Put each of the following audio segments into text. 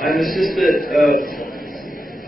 I'm assisted. Uh,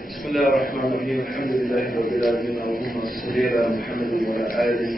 بسم الله الرحمن الرحيم الحمد لله رب العالمين اللهم صل على محمد وعلى آله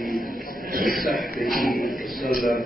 وصحبه وسلم.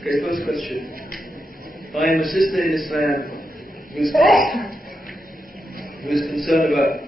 Okay, first question. I am a sister in Islam who's, who is concerned about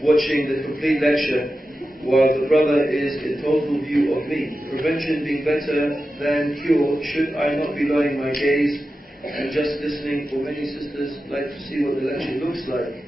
watching the complete lecture while the brother is in total view of me. Prevention being better than cure, should I not be lowering my gaze and just listening for many sisters like to see what the lecture looks like?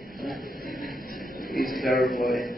Please clarify.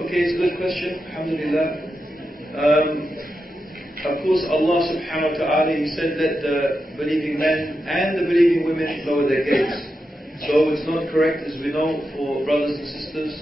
Okay, it's a good question. Alhamdulillah. Um, of course, Allah subhanahu wa ta'ala, He said that the believing men and the believing women lower their gaze. So it's not correct, as we know, for brothers and sisters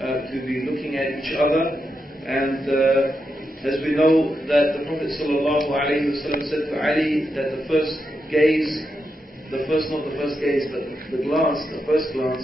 uh, to be looking at each other. And uh, as we know that the Prophet wasallam said to Ali that the first gaze, the first, not the first gaze, but the glance, the first glance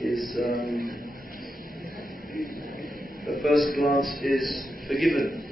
is, um, the first glance is forgiven.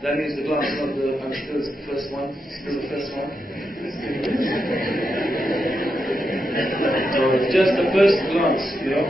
That means the glance, not the, I'm still the first one, still the first one. just the first glance, you know.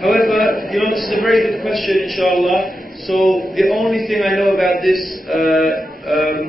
However, you know, this is a very good question, inshallah. So the only thing I know about this, uh, um,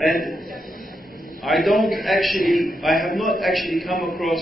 and I don't actually, I have not actually come across,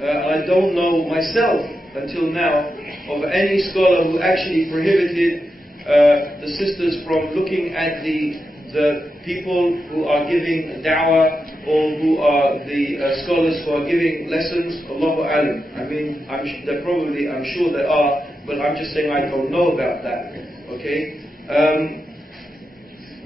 uh, I don't know myself until now of any scholar who actually prohibited uh, the sisters from looking at the the people who are giving da'wah or who are the uh, scholars who are giving lessons. Allahu alam. I mean, I'm there probably, I'm sure there are, but I'm just saying I don't know about that. Okay. Um,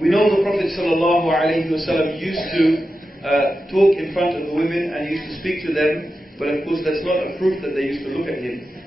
we know the Prophet wasallam used to uh, talk in front of the women and used to speak to them, but of course that's not a proof that they used to look at him.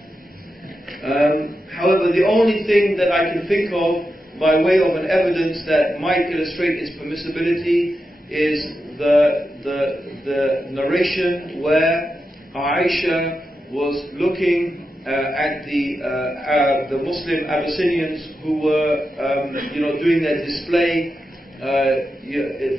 Um, however, the only thing that I can think of by way of an evidence that might illustrate its permissibility is the, the, the narration where Aisha was looking uh, at the, uh, uh, the Muslim Abyssinians who were um, you know, doing their display uh,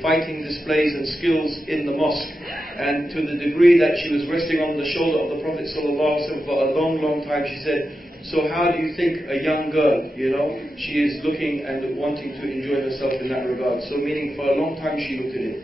fighting displays and skills in the mosque. And to the degree that she was resting on the shoulder of the Prophet ﷺ for a long, long time, she said, so how do you think a young girl, you know, she is looking and wanting to enjoy herself in that regard. So meaning for a long time she looked at it.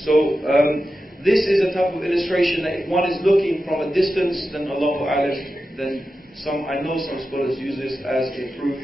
So um, this is a type of illustration that if one is looking from a distance, then Allahu Alam, then some, I know some scholars use this as a proof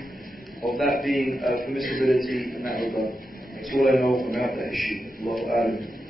of that being a permissibility in that regard. That's all I know about that issue. Allahu Alam.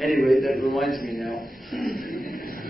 Anyway, that reminds me now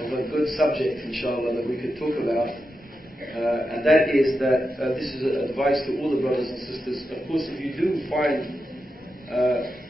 of a good subject, inshallah, that we could talk about. Uh, and that is that uh, this is advice to all the brothers and sisters. Of course, if you do find, uh,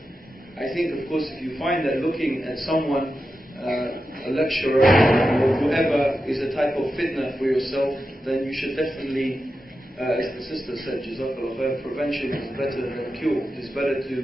I think, of course, if you find that looking at someone, uh, a lecturer or whoever, is a type of fitna for yourself, then you should definitely, uh, as the sister said, Jazakallah prevention is better than cure. It is better to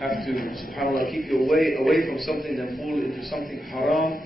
have to, subhanAllah, keep you away, away from something than fall into something haram,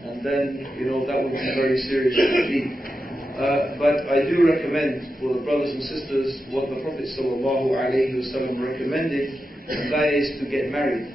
and then, you know, that would be very serious indeed. Uh, but I do recommend for the brothers and sisters what the Prophet wasallam recommended, and that is to get married.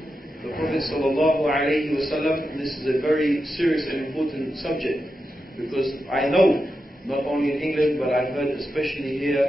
The Prophet wasallam, this is a very serious and important subject, because I know, not only in England, but I've heard especially here,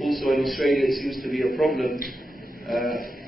also in Australia, it seems to be a problem. Uh,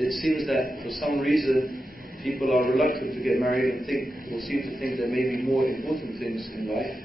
it seems that for some reason people are reluctant to get married and think or seem to think there may be more important things in life.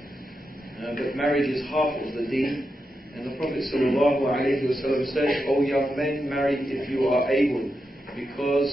Uh, but marriage is half of the deen. And the Prophet ﷺ said, O young men, marry if you are able, because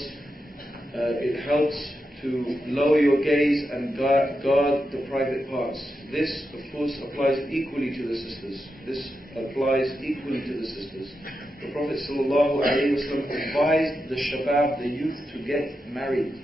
uh, it helps to lower your gaze and guard, guard the private parts. This, of course, applies equally to the sisters. This applies equally to the sisters. The Prophet ﷺ advised the shabab, the youth, to get married.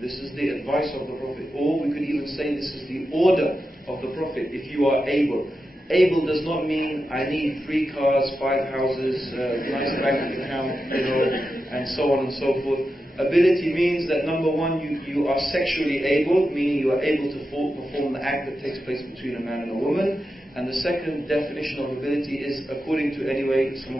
This is the advice of the Prophet. Or we could even say this is the order of the Prophet, if you are able. Able does not mean I need three cars, five houses, uh, nice bank account, you know, and so on and so forth. Ability means that number one, you, you are sexually able, meaning you are able to perform the act that takes place between a man and a woman. And the second definition of ability is, according to anyway some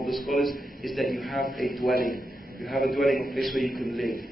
of the scholars, is that you have a dwelling. You have a dwelling, a place where you can live.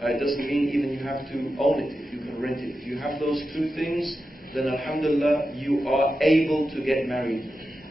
Uh, it doesn't mean even you have to own it if you can rent it. If you have those two things, then Alhamdulillah, you are able to get married.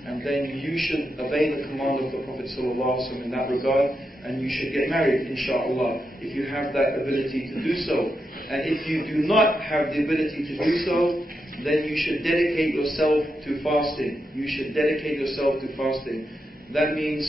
And then you should obey the command of the Prophet ﷺ in that regard, and you should get married, inshallah, if you have that ability to do so. And if you do not have the ability to do so, then you should dedicate yourself to fasting. You should dedicate yourself to fasting. That means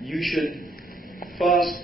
you should fast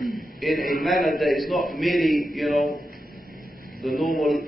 in a manner that is not merely, you know, the normal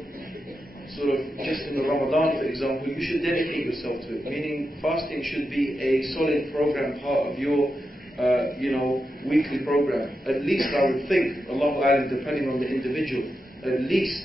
sort of just in the Ramadan, for example, you should dedicate yourself to it. Meaning, fasting should be a solid program, part of your, uh, you know, weekly program. At least I would think, Allahu Alam, depending on the individual, at least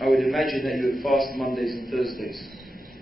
I would imagine that you would fast Mondays and Thursdays.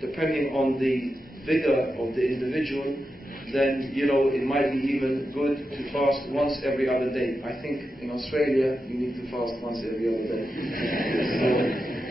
Depending on the vigor of the individual, then, you know, it might be even good to fast once every other day. I think in Australia, you need to fast once every other day.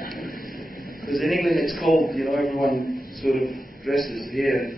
Because in England it's cold, you know, everyone sort of dresses here.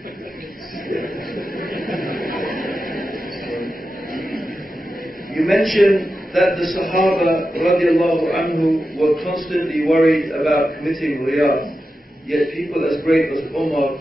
you mentioned that the Sahaba radiallahu anhu were constantly worried about committing riyah. Yet people as great as Umar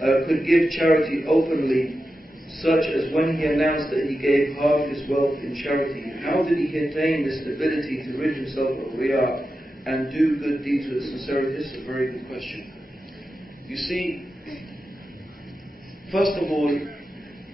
uh, could give charity openly, such as when he announced that he gave half his wealth in charity. How did he attain this ability to rid himself of riyah and do good deeds with sincerity? This is a very good question. You see, first of all,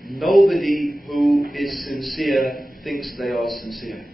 nobody who is sincere thinks they are sincere.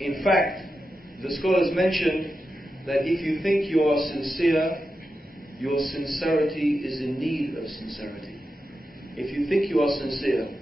In fact, the scholars mention that if you think you are sincere, your sincerity is in need of sincerity. If you think you are sincere,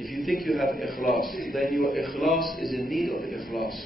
if you think you have ikhlas, then your ikhlas is in need of ikhlas.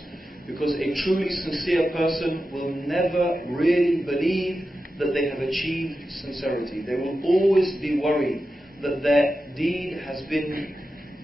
Because a truly sincere person will never really believe that they have achieved sincerity. They will always be worried that their deed has been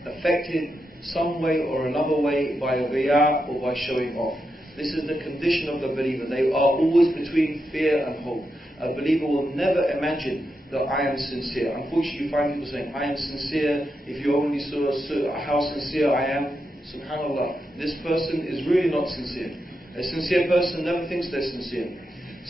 affected some way or another way by a riyah or by showing off. This is the condition of the believer. They are always between fear and hope. A believer will never imagine that I am sincere. Unfortunately, you find people saying, I am sincere. If you only saw how sincere I am, subhanAllah, this person is really not sincere. A sincere person never thinks they're sincere.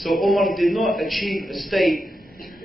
So Umar did not achieve a state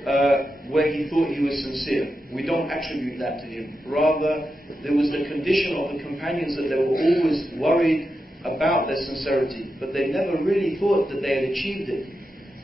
uh, where he thought he was sincere. We don't attribute that to him. Rather, there was the condition of the companions that they were always worried about their sincerity, but they never really thought that they had achieved it.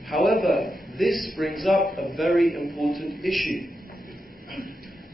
However, this brings up a very important issue.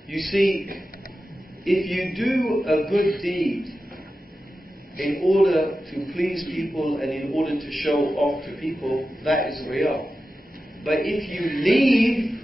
You see, if you do a good deed in order to please people and in order to show off to people, that is real. But if you leave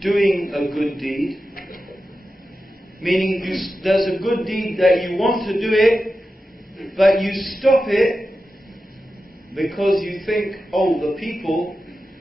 doing a good deed, meaning you, there's a good deed that you want to do it, but you stop it because you think, oh, the people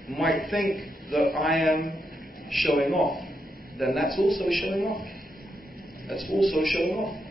might think that I am showing off, then that's also showing off. That's also showing off.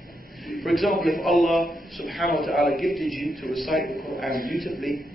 For example, if Allah subhanahu wa ta'ala gifted you to recite the Quran beautifully,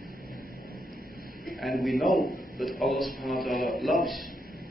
and we know that Allah subhanahu wa ta'ala loves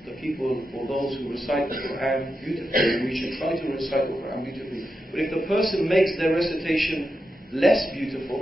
the people or those who recite the Quran beautifully. We should try to recite the Quran beautifully. But if the person makes their recitation less beautiful,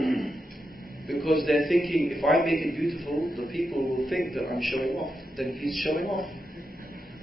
because they're thinking, if I make it beautiful, the people will think that I'm showing off, then he's showing off.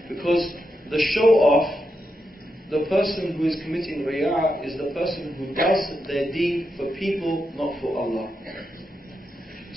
Because the show off, the person who is committing riyah is the person who does their deed for people, not for Allah.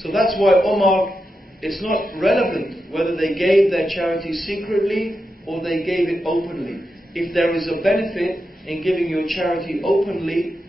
So that's why Omar it's not relevant whether they gave their charity secretly or they gave it openly. If there is a benefit in giving your charity openly,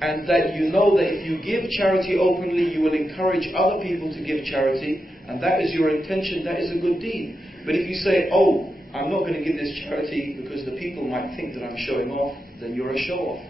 and that you know that if you give charity openly, you will encourage other people to give charity, and that is your intention, that is a good deed. But if you say, oh, I'm not going to give this charity because the people might think that I'm showing off, then you're a show off.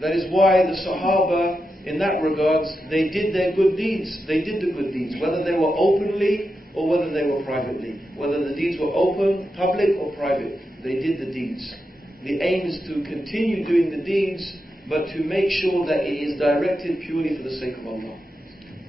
That is why the Sahaba in that regards, they did their good deeds. They did the good deeds, whether they were openly or whether they were privately. Whether the deeds were open, public, or private, they did the deeds. The aim is to continue doing the deeds, but to make sure that it is directed purely for the sake of Allah.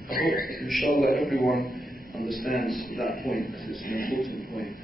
I hope, inshallah, everyone understands that point because it's an important point.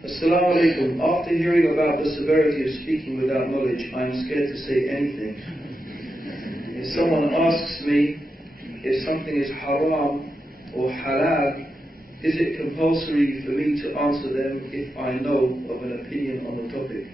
Assalamu alaikum. After hearing about the severity of speaking without knowledge, I am scared to say anything. If someone asks me if something is haram or halal, is it compulsory for me to answer them if I know of an opinion on the topic?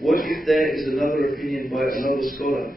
What if there is another opinion by another scholar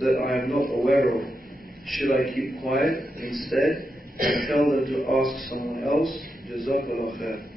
that I am not aware of? Should I keep quiet instead and tell them to ask someone else? Jazakallah khair.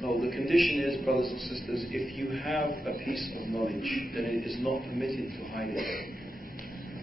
No, the condition is, brothers and sisters, if you have a piece of knowledge, then it is not permitted to hide it.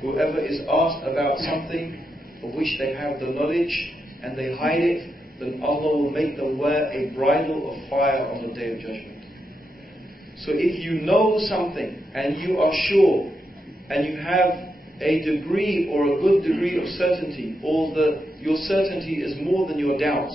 Whoever is asked about something of which they have the knowledge and they hide it, then Allah will make them wear a bridle of fire on the day of judgment. So if you know something and you are sure and you have a degree or a good degree of certainty, or the, your certainty is more than your doubt,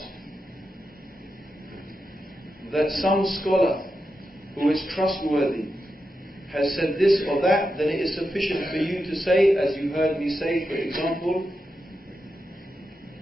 that some scholar who is trustworthy has said this or that, then it is sufficient for you to say, as you heard me say, for example,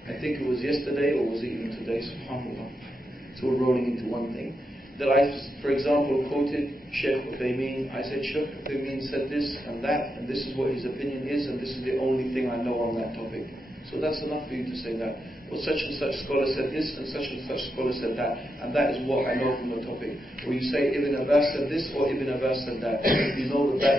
I think it was yesterday or was it even today, subhanAllah. So we're rolling into one thing. That I, for example, quoted Sheikh Uthaymeen. I said, Sheikh Uthaymeen said this and that, and this is what his opinion is, and this is the only thing I know on that topic. So that's enough for you to say that. Well, such and such scholar said this, and such and such scholar said that, and that is what I know from the topic. Or you say Ibn Abbas said this, or Ibn Abbas said that. You know that that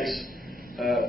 is, uh,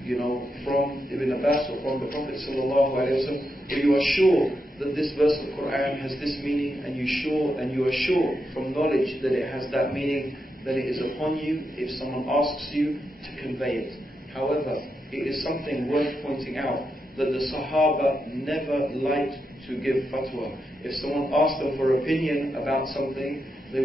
you know, from Ibn Abbas or from the Prophet sallallahu alaihi wasallam. Or you are sure that this verse of the Quran has this meaning, and you sure and you are sure from knowledge that it has that meaning, then it is upon you if someone asks you to convey it. However, it is something worth pointing out that the Sahaba never liked to give fatwa. If someone asked them for opinion about something, they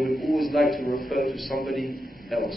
would always like to refer to somebody else.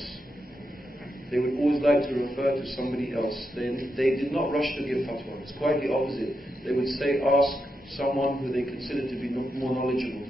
They would always like to refer to somebody else. They, they did not rush to give fatwa. It's quite the opposite. They would say, ask someone who they consider to be more knowledgeable.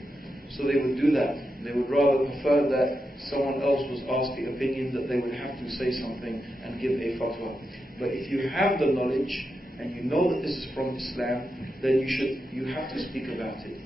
So they would do that. They would rather prefer that someone else was asked the opinion that they would have to say something and give a fatwa. But if you have the knowledge, and you know that this is from Islam, then you should you have to speak about it.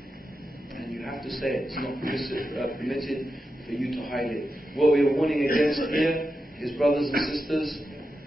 And you have to say it. It's not uh, permitted for you to hide it. What we are warning against here is brothers and sisters,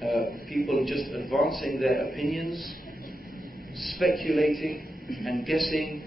uh, people just advancing their opinions, speculating and guessing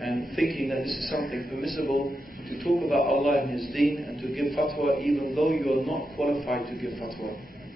and thinking that this is something permissible to talk about Allah and His deen and to give fatwa even though you are not qualified to give fatwa.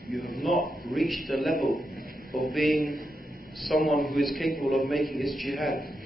You have not reached the level of being someone who is capable of making ijtihad,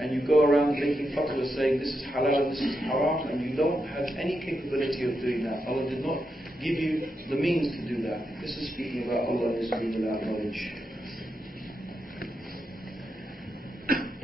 and you go around making fatwa saying this is halal and this is haram, and you don't have any capability of doing that. Allah did not give you the means to do that. This is speaking about Allah His being without knowledge.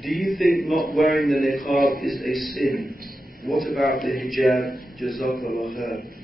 Do you think not wearing the niqab is a sin? What about the hijab? Jazakallah khair.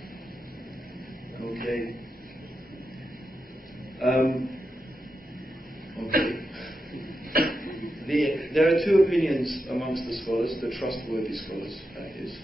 Okay. Um, The, there are two opinions amongst the scholars, the trustworthy scholars, that is.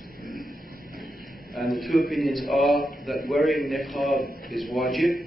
And the two opinions are that wearing niqab is wajib,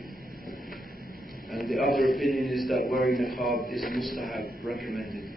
and the other opinion is that wearing niqab is mustahab, recommended.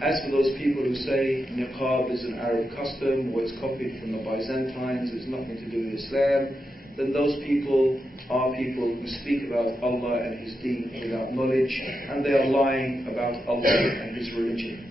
As for those people who say niqab is an Arab custom or it's copied from the Byzantines, it's nothing to do with Islam, then those people are people who speak about Allah and His deen without knowledge, and they are lying about Allah and His religion.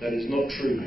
That is not true.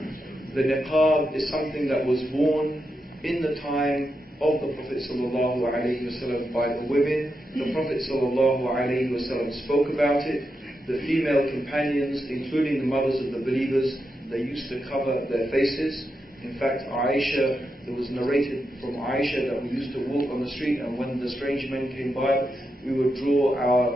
The niqab is something that was worn in the time of the Prophet ﷺ by the women. The Prophet ﷺ spoke about it. The female companions, including the mothers of the believers, they used to cover their faces. In fact, Aisha, it was narrated from Aisha that we used to walk on the street and when the strange men came by, we would draw our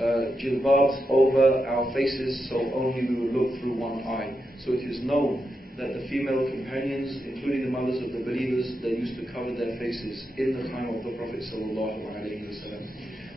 uh, jilbabs over our faces so only we would look through one eye. So it is known that the female companions, including the mothers of the believers, they used to cover their faces in the time of the Prophet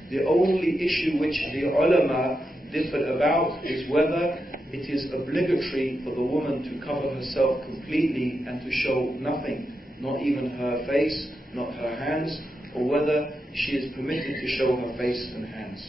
The only issue which the ulama differed about is whether it is obligatory for the woman to cover herself completely and to show nothing, not even her face, not her hands, or whether she is permitted to show her face and hands.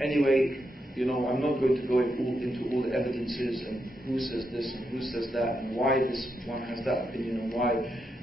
Anyway, you know, I'm not going to go into all the evidences and who says this and who says that and why this one has that opinion and why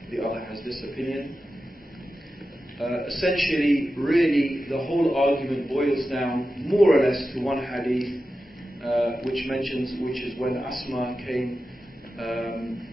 the other has this opinion. Uh, essentially, really, the whole argument boils down more or less to one hadith, uh, which mentions, which is when Asma came um,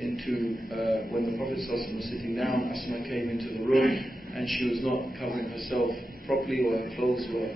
into, uh, when the Prophet was sitting down, Asma came into the room and she was not covering herself properly or her clothes were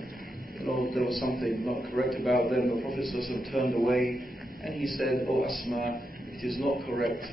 you know, there was something not correct about them. The Prophet turned away and he said, Oh Asma, it is not correct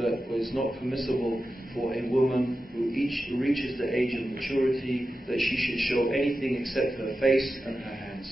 that it is not permissible for a woman who each reaches the age of maturity that she should show anything except her face and her hands.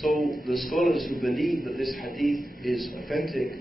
So the scholars who believe that this hadith is authentic,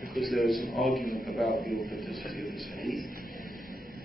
because there is an argument about the authenticity of this hadith,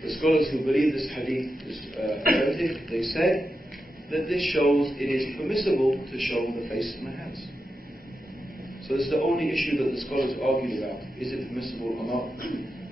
the scholars who believe this hadith is uh, authentic, they said that this shows it is permissible to show the face and the hands. So this is the only issue that the scholars argue about. Is it permissible or not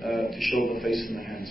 uh, to show the face and the hands?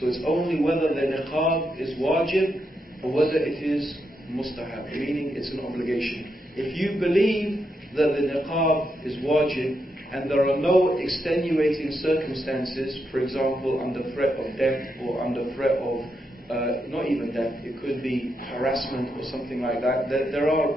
So it's only whether the niqab is wajib or whether it is mustahab, meaning it's an obligation. If you believe that the niqab is wajib and there are no extenuating circumstances, for example, under threat of death or under threat of uh, not even death, it could be harassment or something like that. There, there, are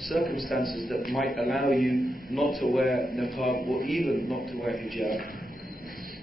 circumstances that might allow you not to wear niqab or even not to wear hijab.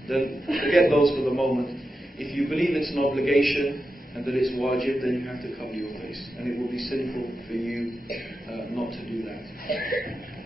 Then forget those for the moment. If you believe it's an obligation and that it's wajib, then you have to cover your face. And it will be sinful for you uh, not to do that.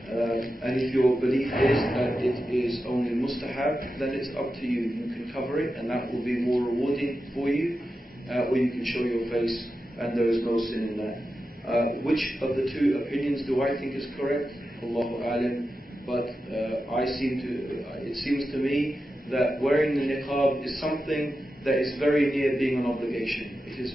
Um, and if your belief is that it is only mustahab, then it's up to you. You can cover it, and that will be more rewarding for you uh, or you can show your face and there is no sin in that. Uh, which of the two opinions do I think is correct? Allahu alim. But uh, I seem to, uh, it seems to me that wearing the niqab is something that is very near being an obligation. It is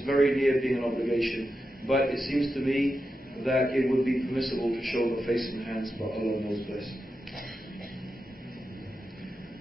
very near being an obligation. But it seems to me that it would be permissible to show the face and hands, but Allah knows best.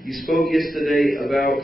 You spoke yesterday about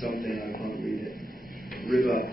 something, I can't read it. Riba.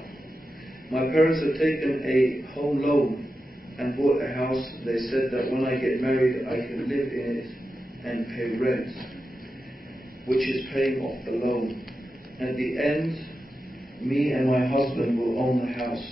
My parents have taken a home loan and bought a house. They said that when I get married, I can live in it and pay rent, which is paying off the loan. At the end, me and my husband will own the house.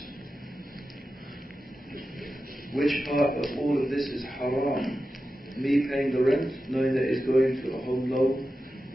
Which part of all of this is haram? Me paying the rent, knowing that it's going to a home loan,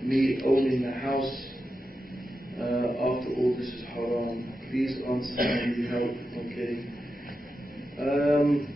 me owning the house, uh, after all this is haram. Please answer and help. Okay. Um,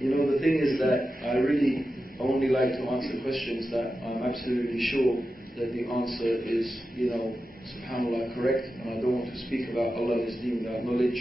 you know, the thing is that I really only like to answer questions that I'm absolutely sure that the answer is, you know, subhanAllah, correct, and I don't want to speak about Allah deen without knowledge,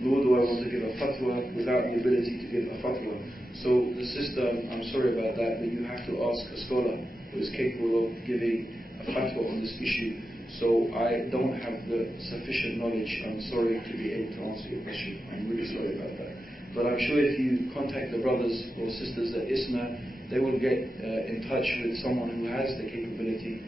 nor do I want to give a fatwa without the ability to give a fatwa. So the sister, I'm sorry about that, but you have to ask a scholar who is capable of giving a fatwa on this issue. So I don't have the sufficient knowledge, I'm sorry, to be able to answer your question. I'm really sorry about that. But I'm sure if you contact the brothers or sisters at ISNA, they will get uh, in touch with someone who has the capability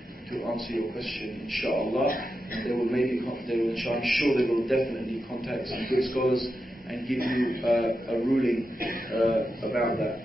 to answer your question, inshallah. And they will maybe, they will, I'm sure they will definitely contact some good scholars and give you uh, a ruling uh, about that.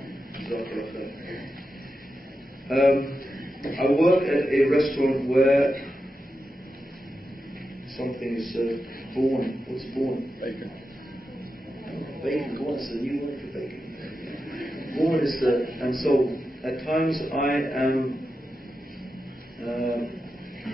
Um, I work at a restaurant where something is uh, born. What's born? Bacon. Bacon. Is a new word for bacon. Born is the, and so at times I am. Uh,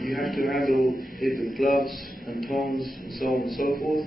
you have to handle it with gloves and tongs and so on and so forth.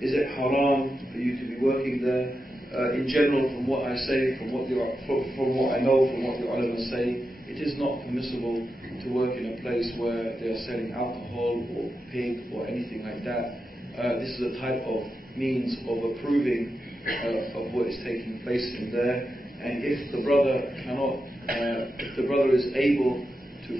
Is it haram for you to be working there? Uh, in general, from what I say, from what the, from what I know, from what the ulama say, it is not permissible to work in a place where they are selling alcohol or pig or anything like that. Uh, this is a type of means of approving uh, of what is taking place in there. And if the brother cannot, uh, if the brother is able to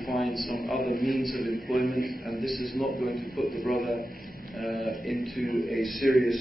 find some other means of employment, and this is not going to put the brother uh, into a serious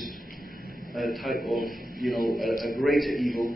uh, type of, you know, a, a greater evil,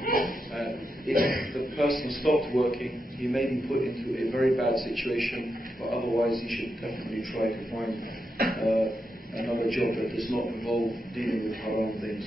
uh, if the person stopped working, he may be put into a very bad situation, but otherwise he should definitely try to find uh, another job that does not involve dealing with haram things.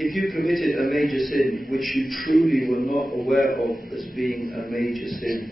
If you committed a major sin which you truly were not aware of as being a major sin,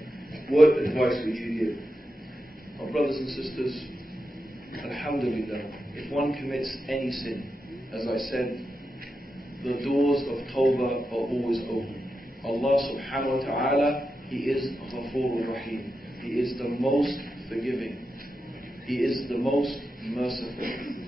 what advice would you give? Our brothers and sisters, Alhamdulillah, if one commits any sin, as I said, the doors of Tawbah are always open. Allah subhanahu wa ta'ala, He is Ghafoor Rahim. He is the most forgiving. He is the most merciful.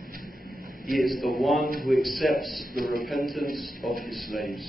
He is the one who accepts the repentance of his slaves.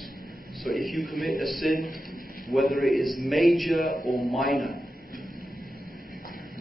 So if you commit a sin, whether it is major or minor,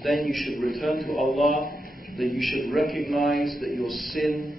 then you should return to Allah, that you should recognize that your sin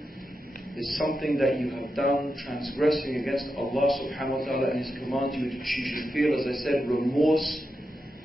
is something that you have done transgressing against Allah subhanahu wa ta'ala and His commands. You, you should feel, as I said, remorse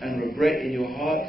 and regret in your heart.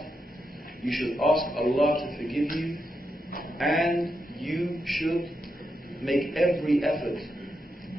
You should ask Allah to forgive you and you should make every effort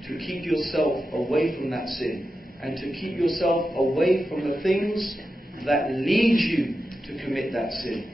to keep yourself away from that sin and to keep yourself away from the things that lead you to commit that sin.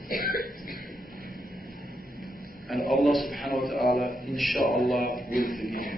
And Allah subhanahu wa ta'ala, insha'Allah, will forgive you.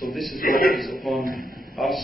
So this is what is upon us,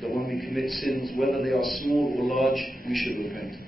that when we commit sins, whether they are small or large, we should repent.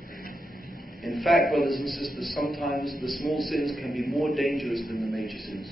In fact, brothers and sisters, sometimes the small sins can be more dangerous than the major sins.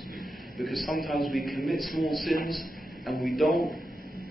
Because sometimes we commit small sins and we don't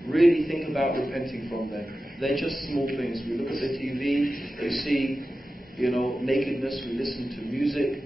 really think about repenting from them. They're just small things. We look at the TV, we see, you know, nakedness, we listen to music,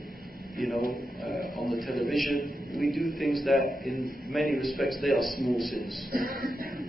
you know, uh, on the television. We do things that, in many respects, they are small sins.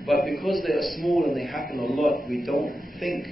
But because they are small and they happen a lot, we don't think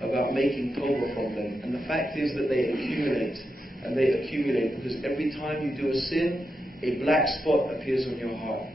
about making tawbah from them. And the fact is that they accumulate and they accumulate because every time you do a sin, a black spot appears on your heart.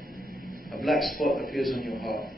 A black spot appears on your heart.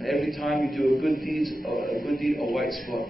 And every time you do a good deed, a good deed, a white spot.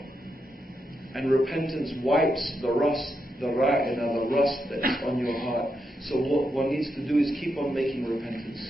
And repentance wipes the rust the and the rust that is on your heart. So what one needs to do is keep on making repentance.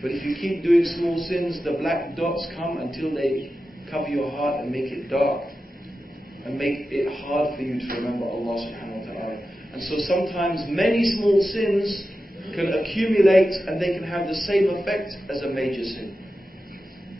But if you keep doing small sins, the black dots come until they cover your heart and make it dark and make it hard for you to remember Allah subhanahu wa ta'ala. And so sometimes many small sins can accumulate and they can have the same effect as a major sin.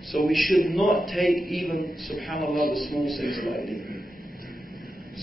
So we should not take even, subhanAllah, the small sins lightly.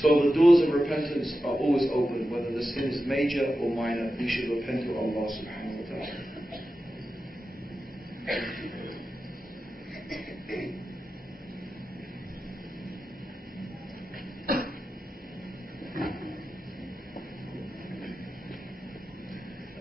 So the doors of repentance are always open, whether the sin is major or minor. We should repent to Allah subhanahu wa ta'ala.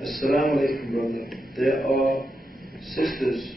Assalamu alaikum, brother. There are sisters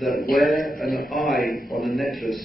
that wear an eye on a necklace.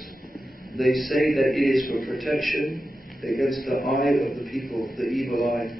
They say that it is for protection against the eye of the people, the evil eye.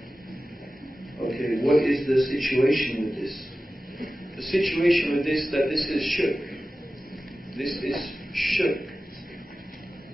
Okay, what is the situation with this? The situation with this, that this is shirk. This is shirk.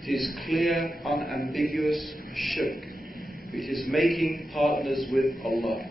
It is clear, unambiguous shirk. It is making partners with Allah.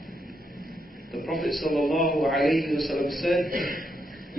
The Prophet ﷺ said,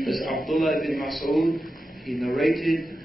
as Abdullah ibn Mas'ud, he narrated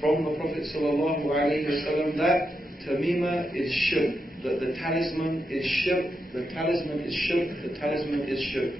from the Prophet ﷺ that Tamima is shirk. That the talisman is shirk. The talisman is shirk. The talisman is shirk.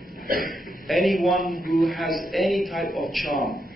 Anyone who has any type of charm,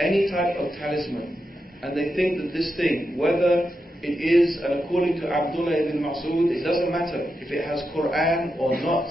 any type of talisman, and they think that this thing, whether it is, and according to Abdullah ibn Mas'ud, it doesn't matter if it has Quran or not.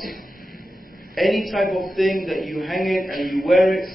Any type of thing that you hang it and you wear it,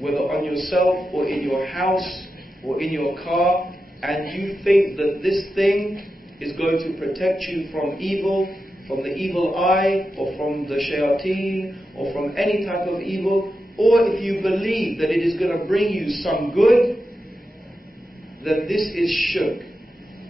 whether on yourself or in your house or in your car, and you think that this thing is going to protect you from evil, from the evil eye, or from the shayateen, or from any type of evil, or if you believe that it is going to bring you some good, then this is shirk.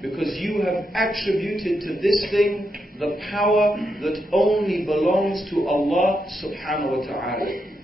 Because you have attributed to this thing the power that only belongs to Allah subhanahu wa ta'ala.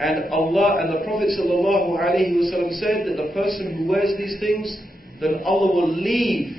And Allah and the Prophet ﷺ said that the person who wears these things, then Allah will leave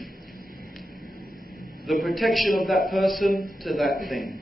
the protection of that person to that thing.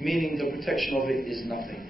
Meaning the protection of it is nothing.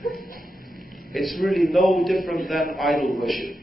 It's really no different than idol worship.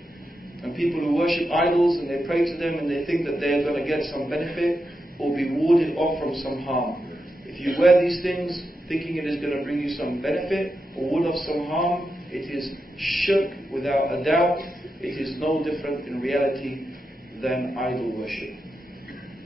And people who worship idols and they pray to them and they think that they're going to get some benefit, or be warded off from some harm. If you wear these things thinking it is going to bring you some benefit or ward off some harm, it is shirk without a doubt. It is no different in reality than idol worship.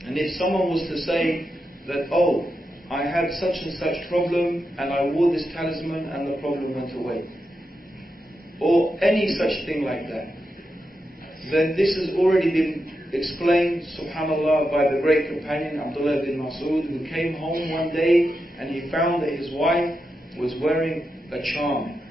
And if someone was to say that, oh, I had such and such problem and I wore this talisman and the problem went away, or any such thing like that, then this has already been explained, subhanAllah, by the great companion Abdullah bin Mas'ud, who came home one day and he found that his wife was wearing a charm.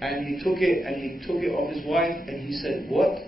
And he took it and he took it off his wife and he said, What?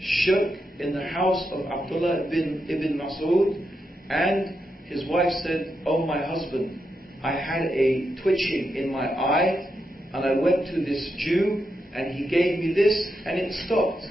Shirk in the house of Abdullah bin Ibn Mas'ud. And his wife said, Oh my husband, I had a twitching in my eye and I went to this Jew and he gave me this and it stopped.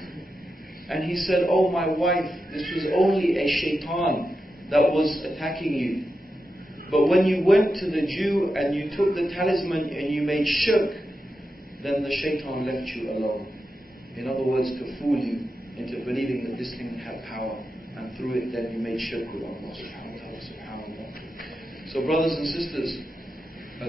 And he said, Oh my wife, this was only a shaitan that was attacking you. But when you went to the Jew and you took the talisman and you made shirk, then the shaitan left you alone. In other words, to fool you into believing that this thing had power. And through it, then you made shirk with Allah subhanahu wa ta'ala. So, brothers and sisters,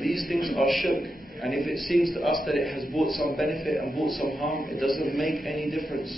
these things are shirk. And if it seems to us that it has brought some benefit and brought some harm, it doesn't make any difference.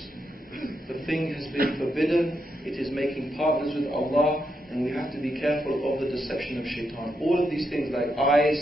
The thing has been forbidden, it is making partners with Allah, and we have to be careful of the deception of shaitan. All of these things like eyes,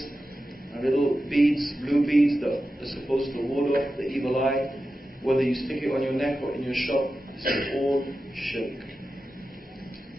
little beads, blue beads that are supposed to ward off the evil eye, whether you stick it on your neck or in your shop, is all shirk.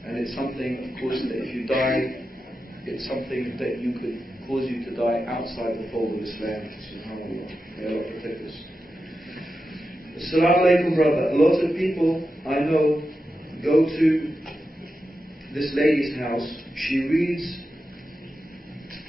And it's something, of course, that if you die, it's something that you could cause you to die outside the fold of Islam. SubhanAllah. May Allah protect us. Assalamu alaikum, brother. A lot of people I know go to this lady's house. She reads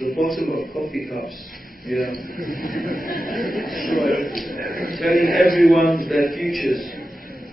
the bottom of coffee cups. Yeah. Telling everyone their futures.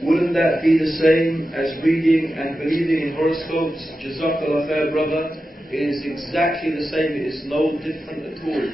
Wouldn't that be the same as reading and believing in horoscopes? Jazakallah khair, brother. It is exactly the same. It is no different at all.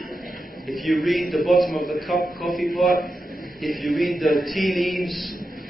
If you read the bottom of the cup coffee pot, if you read the tea leaves,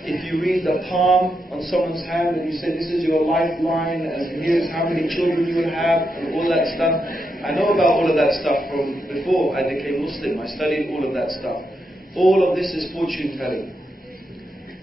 if you read the palm on someone's hand and you say this is your lifeline and here's how many children you will have and all that stuff. I know about all of that stuff from before I became Muslim. I studied all of that stuff. All of this is fortune telling.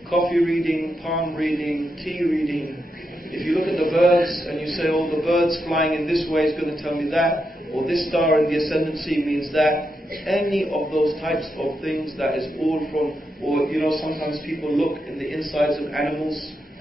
Coffee reading, palm reading, tea reading. If you look at the birds and you say, oh, the bird's flying in this way is going to tell me that, or this star in the ascendancy means that, any of those types of things that is all from, or you know, sometimes people look in the insides of animals,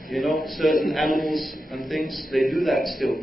you know, certain animals and things, they do that still.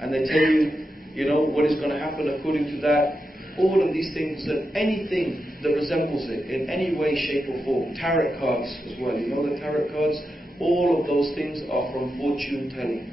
And they tell you, you know, what is going to happen according to that. All of these things, that anything that resembles it in any way, shape, or form. Tarot cards as well. You know the tarot cards? All of those things are from fortune telling.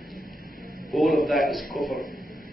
All of that is kufr,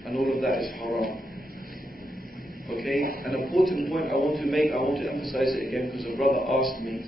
and all of that is haram. Okay? An important point I want to make, I want to emphasize it again because a brother asked me.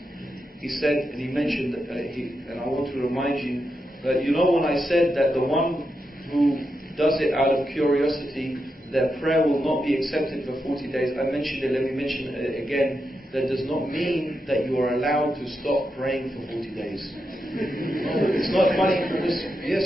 He said, and he mentioned, uh, he, and I want to remind you that you know when I said that the one who does it out of curiosity, their prayer will not be accepted for 40 days. I mentioned it, let me mention it again. That does not mean that you are allowed to stop praying for 40 days. No, it's not funny because, yes,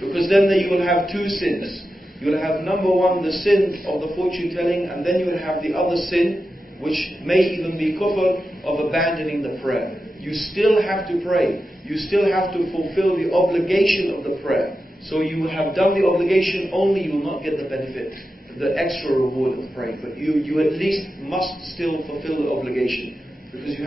because then you will have two sins. You'll have number one, the sin of the fortune telling, and then you'll have the other sin, which may even be kufr, of abandoning the prayer. You still have to pray. You still have to fulfill the obligation of the prayer. So you have done the obligation, only you will not get the benefit, the extra reward of the praying. But you, you at least must still fulfill the obligation, because you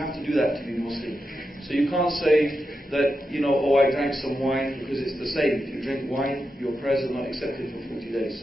have to do that to be Muslim. So you can't say, that, you know, oh, I drank some wine, because it's the same. If you drink wine, your prayers are not accepted for 40 days.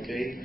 Okay?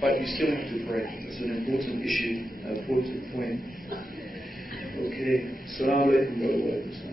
But you still have to pray. It's an important issue, an important point. Okay. Assalamu alaikum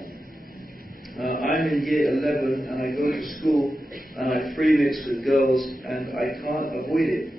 uh, I'm in year 11 and I go to school and I free mix with girls and I can't avoid it.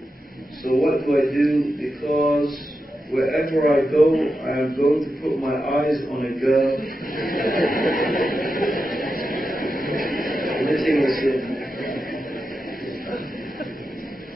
So what do I do? Because wherever I go, I am going to put my eyes on a girl. The sin.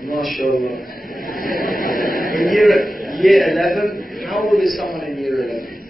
MashaAllah. In year, year 11, how old is someone in year 11?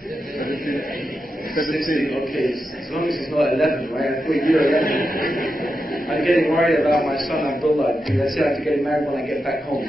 16, okay. As long as it's not 11, right? I thought year 11. I'm getting worried about my son Abdullah. I said I have to get him married when I get back home.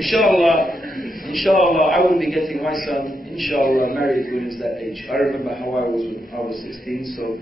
inshallah, inshallah, I will be getting my son, inshallah, married when he's that age. I remember how I was when I was 16, so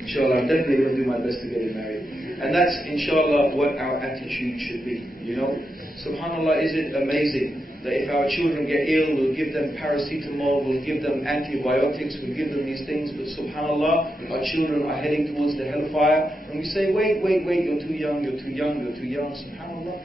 inshallah, I'm definitely going to do my best to get him married. And that's, inshallah, what our attitude should be, you know. Subhanallah, is it amazing that if our children get ill, we'll give them paracetamol, we'll give them antibiotics, we'll give them these things, but subhanallah, our children are heading towards the hellfire, and we say, wait, wait, wait, you're too young, you're too young, you're too young, subhanallah.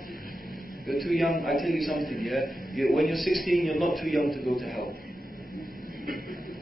You're too young. I tell you something, yeah? You, when you're 16, you're not too young to go to hell.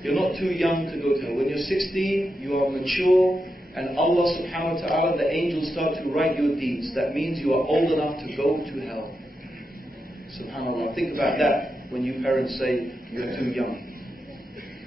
You're not too young to go to hell. When you're 16, you are mature, and Allah subhanahu wa ta'ala, the angels start to write your deeds. That means you are old enough to go to hell. Subhanallah. Think about that when you parents say you're too young.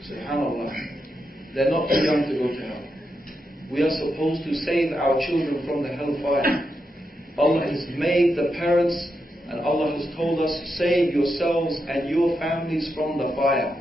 Subhanallah. They're not too young to go to hell. We are supposed to save our children from the hellfire. Allah has made the parents and Allah has told us, save yourselves and your families from the fire.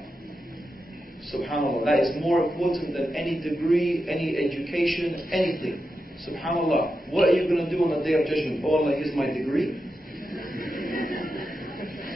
Subhanallah. That is more important than any degree, any education, anything. Subhanallah. What are you going to do on the day of judgment? Oh Allah, here's my degree.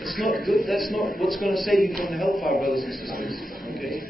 That's not good. That's not what's going to save you from the hellfire, brothers and sisters. Okay?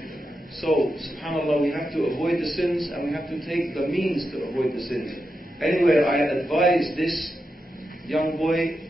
So, subhanAllah, we have to avoid the sins and we have to take the means to avoid the sins. Anyway, I advise this young boy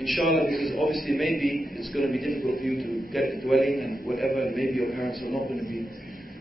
inshallah, because obviously maybe it's going to be difficult for you to get a dwelling and whatever, and maybe your parents are not going to be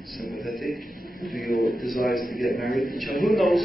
sympathetic to your desires to get married. Inshallah, who knows?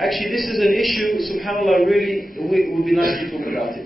Actually, this is an issue, subhanAllah, really, it would be nice to talk about it.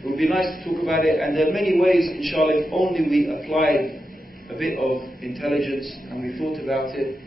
It would be nice to talk about it, and there are many ways, inshallah, if only we applied a bit of intelligence and we thought about it,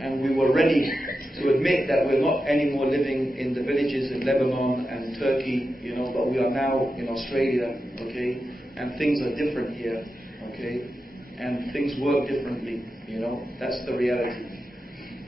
and we were ready to admit that we're not anymore living in the villages in Lebanon and Turkey, you know, but we are now in Australia, okay, and things are different here, okay, and things work differently, you know, that's the reality,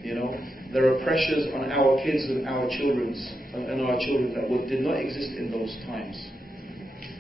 you know. There are pressures on our kids and our children's and our children that did not exist in those times,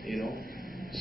you know.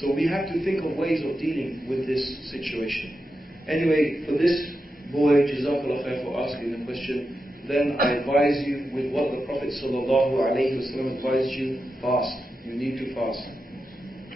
So we have to think of ways of dealing with this situation. Anyway, for this boy, Jazakallah khair for asking the question, then I advise you with what the Prophet wasallam advised you, fast. You need to fast.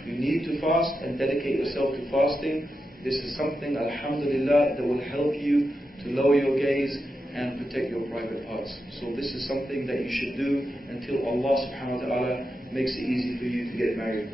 You need to fast and dedicate yourself to fasting. This is something, alhamdulillah, that will help you to lower your gaze and protect your private parts. So this is something that you should do until Allah subhanahu wa ta'ala makes it easy for you to get married.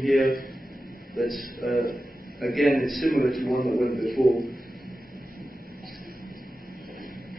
Here that's, uh, again, it's similar to one that went before.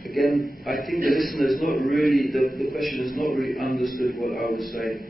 Again, I think the listener is not really, the, the question has not really understood what I was saying.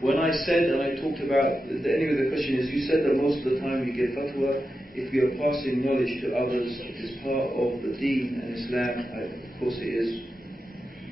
When I said, and I talked about, the, anyway, the question is, you said that most of the time you give fatwa, if we are passing knowledge to others, it is part of the deen and Islam, of course it is,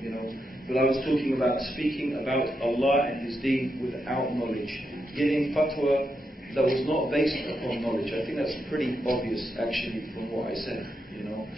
you know. But I was talking about speaking about Allah and His deen without knowledge. Giving fatwa that was not based upon knowledge. I think that's pretty obvious actually from what I said, you know.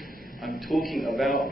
I'm talking about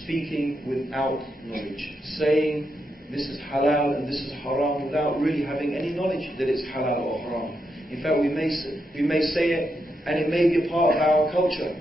speaking without knowledge. Saying this is halal and this is haram without really having any knowledge that it's halal or haram. In fact, we may, we may say it and it may be a part of our culture.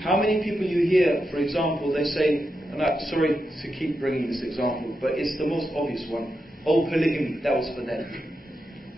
How many people you hear, for example, they say, and I'm sorry to keep bringing this example, but it's the most obvious one. Oh, polygamy, that was for them.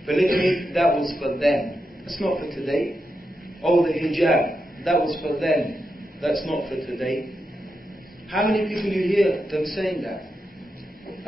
Polygamy, that was for them. That's not for today. Oh, the hijab, that was for them. That's not for today. How many people you hear them saying that?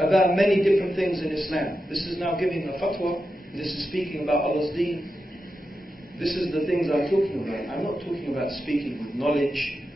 About many different things in Islam. This is now giving a fatwa. This is speaking about Allah's deen. This is the things I'm talking about. I'm not talking about speaking with knowledge,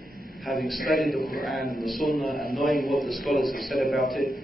having studied the Quran and the Sunnah and knowing what the scholars have said about it,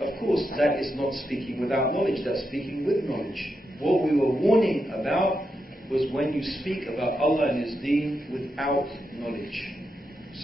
of course that is not speaking without knowledge, that's speaking with knowledge. What we were warning about was when you speak about Allah and His deen without knowledge.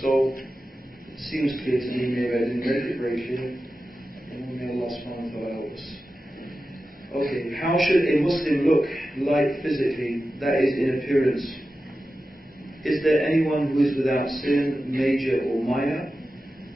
So, it seems clear to me, and may Allah subhanahu wa help us. Okay, how should a Muslim look like physically, that is, in appearance? Is there anyone who is without sin, major or minor?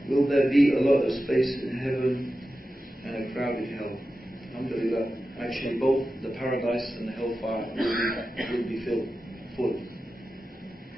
Will there be a lot of space in heaven and a crowded hell? Alhamdulillah. Actually, both the paradise and the hellfire will be, will be filled, full.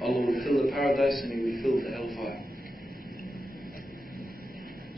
Allah will fill the paradise and He will fill the hellfire.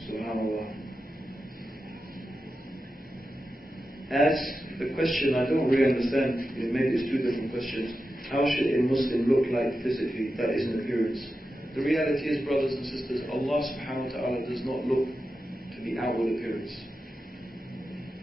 Subhanallah. As the question, I don't really understand, maybe it's two different questions. How should a Muslim look like physically? That is an appearance. The reality is, brothers and sisters, Allah subhanahu wa ta'ala does not look to the outward appearance.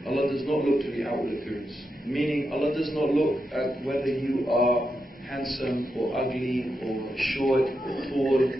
Allah does not look to the outward appearance. Meaning, Allah does not look at whether you are handsome or ugly or short or tall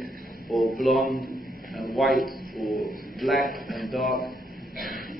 or blonde and white or black and dark.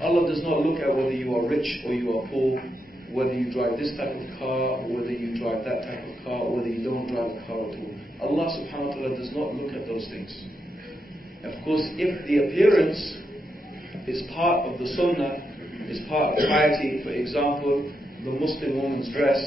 Allah does not look at whether you are rich or you are poor, whether you drive this type of car whether you drive that type of car or whether you don't drive a car at all. Allah subhanahu wa ta'ala does not look at those things. Of course, if the appearance is part of the sunnah, is part of piety, for example, the Muslim woman's dress,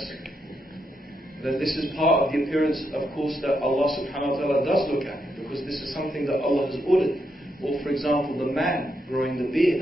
then this is part of the appearance, of course, that Allah subhanahu wa ta'ala does look at, because this is something that Allah has ordered. Or, for example, the man growing the beard,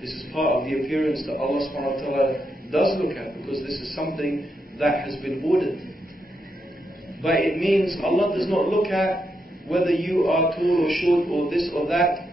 this is part of the appearance that Allah subhanahu wa ta'ala does look at because this is something that has been ordered. But it means Allah does not look at whether you are tall or short or this or that.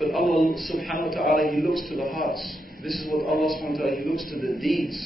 But Allah subhanahu wa ta'ala, He looks to the hearts. This is what Allah subhanahu wa ta'ala, He looks to the deeds.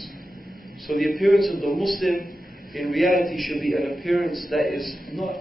So the appearance of the Muslim in reality should be an appearance that is not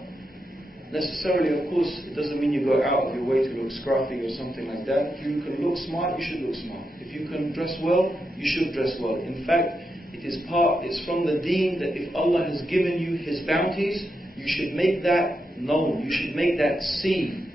necessarily, of course, it doesn't mean you go out of your way to look scruffy or something like that. If you can look smart, you should look smart. If you can dress well, you should dress well. In fact, it is part, it's from the deen that if Allah has given you His bounties, you should make that known. You should make that seen.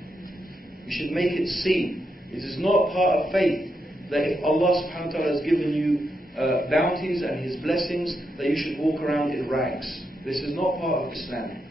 You should make it seen. It is not part of faith that if Allah subhanahu wa ta'ala has given you uh, bounties and His blessings, that you should walk around in rags. This is not part of Islam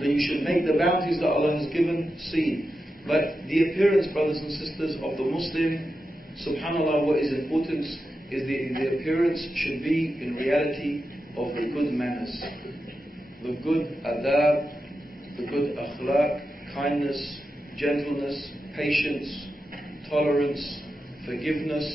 then you should make the bounties that Allah has given seen. But the appearance, brothers and sisters, of the Muslim, subhanAllah, what is important is the, the appearance should be in reality of the good manners, the good adab, the good akhlaq, kindness, gentleness, patience, tolerance, forgiveness,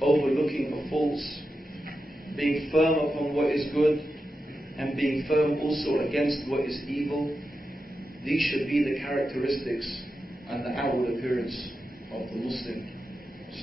overlooking of faults, being firm upon what is good, and being firm also against what is evil. These should be the characteristics and the outward appearance of the Muslim.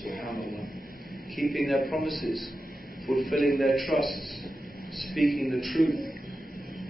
Subhanallah. Keeping their promises, fulfilling their trusts, speaking the truth,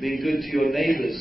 being good to your neighbors,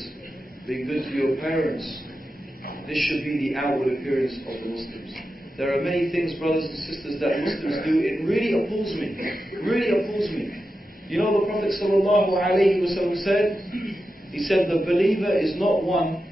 being good to your parents. This should be the outward appearance of the Muslims. There are many things, brothers and sisters, that Muslims do. It really appalls me. Really appalls me. You know the Prophet ﷺ said? He said, the believer is not one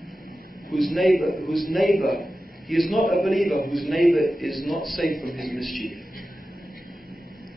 whose neighbor, whose neighbor, he is not a believer whose neighbor is not safe from his mischief.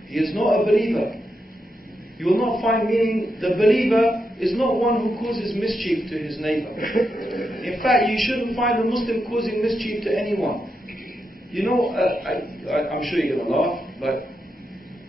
He is not a believer. You will not find meaning, the believer is not one who causes mischief to his neighbor. In fact, you shouldn't find a Muslim causing mischief to anyone. You know, uh, I, am sure you're going to laugh, but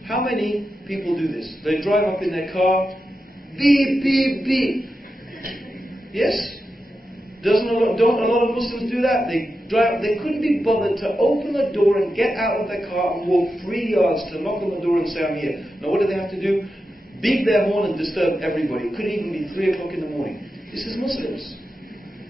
how many people do this? They drive up in their car, beep, beep, beep. Yes? Doesn't a lot, don't a lot of Muslims do that? They drive. They couldn't be bothered to open the door and get out of their car and walk three yards to knock on the door and say, "I'm here." Now, what do they have to do? Beep their horn and disturb everybody. It could even be three o'clock in the morning. This is Muslims.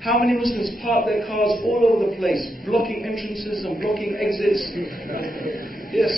How many Muslims park their cars all over the place, blocking entrances and blocking exits? Yes.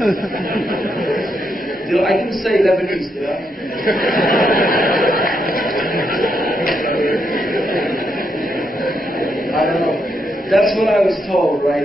I didn't say Lebanese, I? I don't know. That's what I was told, right?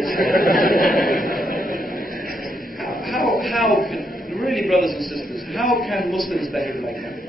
how, how can, really, brothers and sisters, how can Muslims behave like that?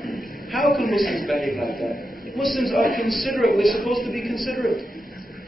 How can Muslims behave like that? Muslims are considerate. We're supposed to be considerate.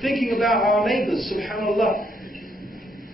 Thinking about our neighbors, subhanAllah.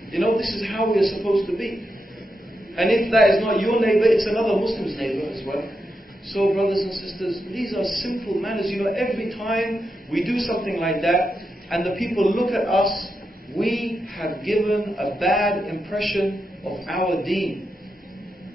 You know, this is how we're supposed to be. And if that is not your neighbor, it's another Muslim's neighbor as well. So, brothers and sisters, these are simple manners. You know, every time we do something like that, and the people look at us, we have given a bad impression of our deen.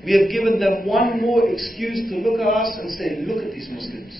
We have given them one more excuse to look at us and say, look at these Muslims.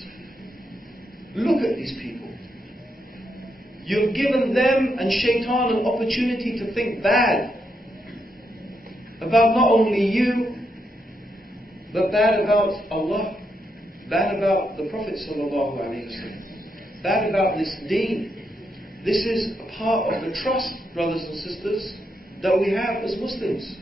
Look at these people. You've given them and shaitan an opportunity to think bad about not only you, but bad about Allah, bad about the Prophet wasallam, bad about this deen. This is a part of the trust, brothers and sisters, that we have as Muslims.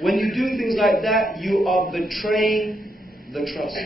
When you do things like that, you are betraying the trust.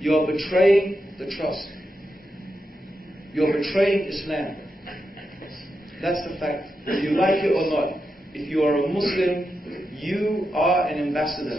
You are betraying the trust. You're betraying Islam. That's the fact. You like it or not. If you are a Muslim, you are an ambassador.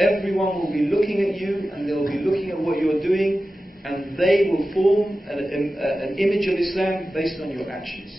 Everyone will be looking at you and they'll be looking at what you're doing and they will form an, an, image of Islam based on your actions.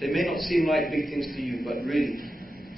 They may not seem like big things to you, but really,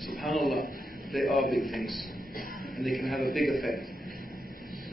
subhanAllah, they are big things. And they can have a big effect.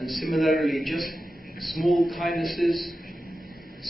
And similarly, just small kindnesses,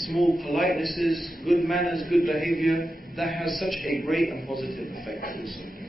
small politenesses, good manners, good behavior, that has such a great and positive effect also.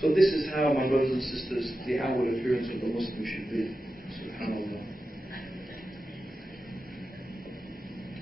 So this is how, my brothers and sisters, the outward appearance of the Muslim should be. SubhanAllah.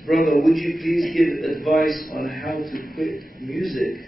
Brother, would you please give advice on how to quit music?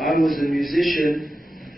I was a musician.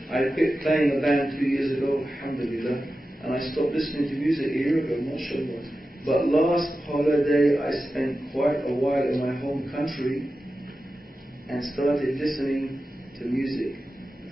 I quit playing a band two years ago, alhamdulillah, and I stopped listening to music a year ago, mashallah. But last holiday I spent quite a while in my home country and started listening to music.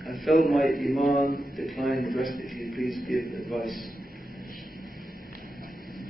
I felt my iman decline drastically. Please give advice.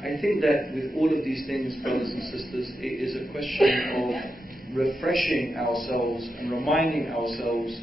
I think that with all of these things, brothers and sisters, it is a question of refreshing ourselves and reminding ourselves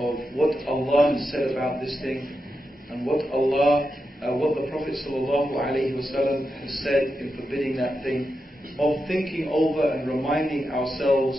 of what Allah has said about this thing and what Allah, uh, what the Prophet ﷺ has said in forbidding that thing, of thinking over and reminding ourselves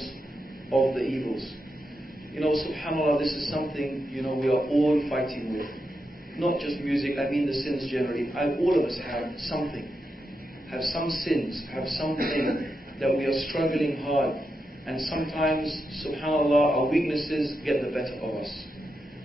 of the evils. You know, subhanAllah, this is something, you know, we are all fighting with. Not just music, I mean the sins generally. I, all of us have something have some sins, have something that we are struggling hard. And sometimes, subhanAllah, our weaknesses get the better of us.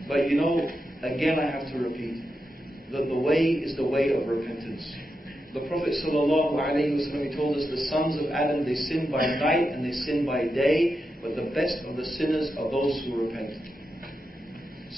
But you know, again I have to repeat, that the way is the way of repentance. The Prophet ﷺ, told us the sons of Adam, they sin by night and they sin by day, but the best of the sinners are those who repent.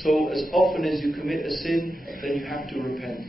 So as often as you commit a sin, then you have to repent.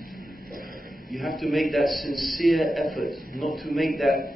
You have to make that sincere effort not to make that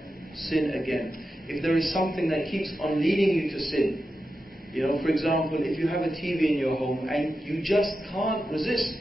sin again. If there is something that keeps on leading you to sin, you know, for example, if you have a TV in your home and you just can't resist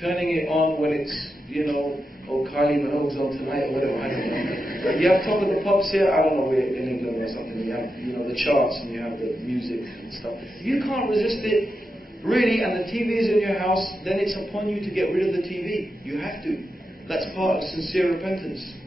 turning it on when it's, you know, oh, Kylie Minogue's on tonight or whatever, I don't know. But you have Top of the Pops here, I don't know, where in England or something, you have, you know, the charts and you have the music and stuff. You can't resist it, really, and the TV is in your house, then it's upon you to get rid of the TV. You have to. That's part of sincere repentance.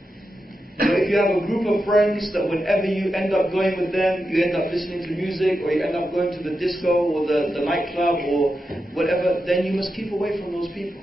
If you have a group of friends that whenever you end up going with them, you end up listening to music, or you end up going to the disco or the, the nightclub or whatever, then you must keep away from those people.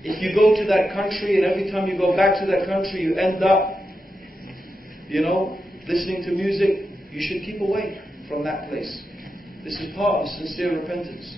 If you go to that country and every time you go back to that country you end up, you know, listening to music, you should keep away from that place. This is part of sincere repentance.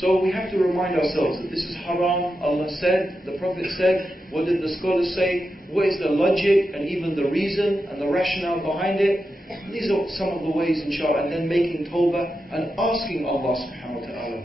So we have to remind ourselves that this is haram. Allah said, the Prophet said, what did the scholars say? What is the logic and even the reason and the rationale behind it? These are some of the ways, inshallah, and then making tawbah and asking Allah subhanahu wa ta'ala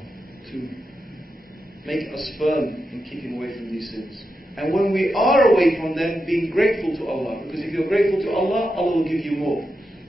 to make us firm in keeping away from these sins. And when we are away from them, being grateful to Allah. Because if you're grateful to Allah, Allah will give you more.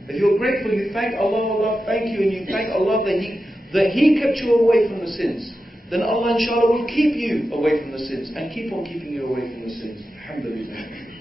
If you're grateful, you thank Allah, Allah thank you, and you thank Allah that He, that he kept you away from the sins, then Allah inshallah will keep you away from the sins and keep on keeping you away from the sins. Alhamdulillah.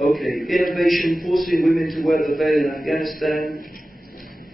Okay, innovation, forcing women to wear the veil in Afghanistan,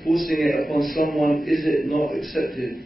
forcing it upon someone, is it not accepted?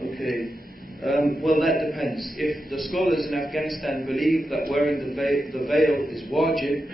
Okay. Um, well, that depends. If the scholars in Afghanistan believe that wearing the veil, the veil is wajib,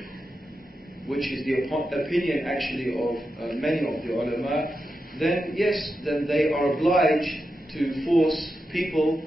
which is the opinion actually of uh, many of the ulama, then yes, then they are obliged to force people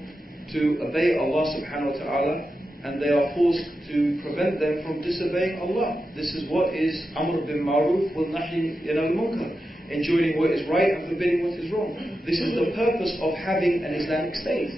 to obey Allah subhanahu wa ta'ala and they are forced to prevent them from disobeying Allah. This is what is Amr bin Maruf wal Nahi al Munkar, enjoining what is right and forbidding what is wrong. This is the purpose of having an Islamic state.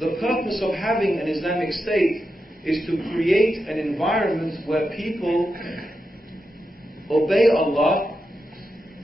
The purpose of having an Islamic state is to create an environment where people obey Allah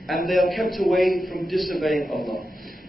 and they are kept away from disobeying Allah.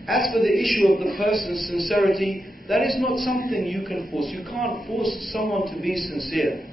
As for the issue of the person's sincerity, that is not something you can force. You can't force someone to be sincere.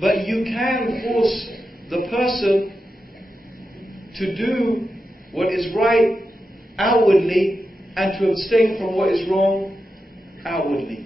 But you can force the person to do what is right outwardly and to abstain from what is wrong outwardly.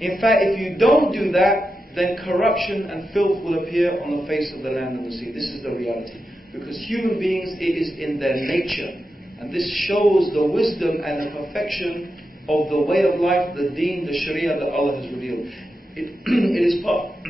In fact, if you don't do that, then corruption and filth will appear on the face of the land and the sea. This is the reality. Because human beings, it is in their nature. And this shows the wisdom and the perfection of the way of life, the deen, the sharia that Allah has revealed. It, it is part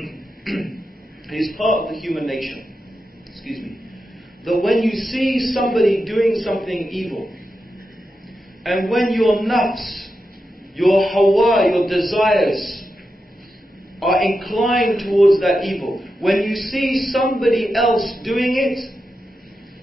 it is part of the human nature. Excuse me. That when you see somebody doing something evil, and when your nafs, your hawa, your desires are inclined towards that evil, when you see somebody else doing it,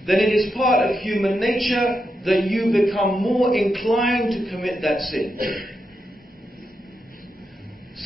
then it is part of human nature that you become more inclined to commit that sin.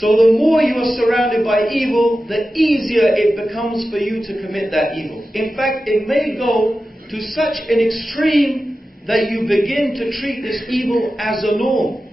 So the more you are surrounded by evil, the easier it becomes for you to commit that evil. In fact, it may go to such an extreme that you begin to treat this evil as a norm.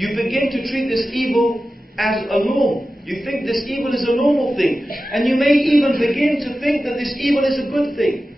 You begin to treat this evil as a norm. You think this evil is a normal thing. And you may even begin to think that this evil is a good thing.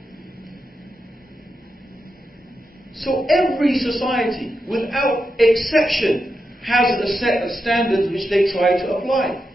So every society, without exception, has a set of standards which they try to apply.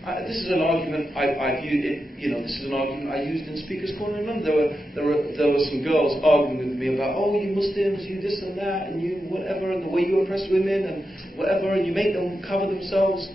Uh, this is an argument I, have used. It, you know, this is an argument I used in Speakers Corner in London. There were there were there were some girls arguing with me about, oh, you Muslims, you this and that, and you whatever, and the way you oppress women and whatever, and you make them cover themselves.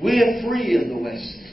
We're free in the West.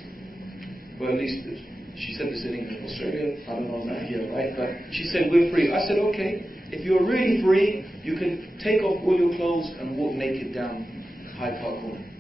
Well, at least she said this in England, Australia, I don't know that here, right? But she said, we're free. I said, okay, if you're really free, you can take off all your clothes and walk naked down Hyde Park Corner.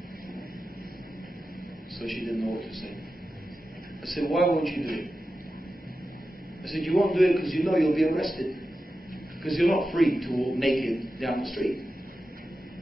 So she didn't know what to say. I said, why won't you do it? I said, you won't do it because you know you'll be arrested. Because you're not free to walk naked down the street.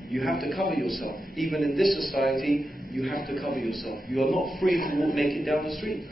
You have to cover yourself. Even in this society, you have to cover yourself. You are not free to walk naked down the street.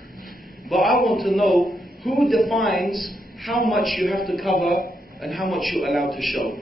But I want to know who defines how much you have to cover and how much you're allowed to show.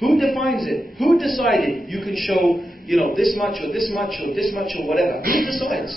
Who defines it? Who decided you can show, you know, this much or this much or this much or whatever? Who decides?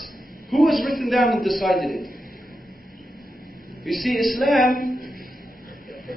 Who has written down and decided it? You see, Islam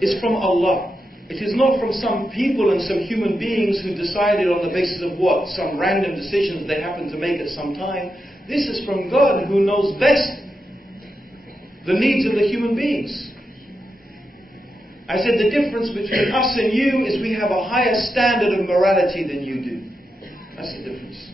is from Allah. It is not from some people and some human beings who decided on the basis of what? Some random decisions they happened to make at some time. This is from God who knows best the needs of the human beings. I said the difference between us and you is we have a higher standard of morality than you do. That's the difference.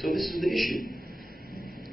So this is the issue.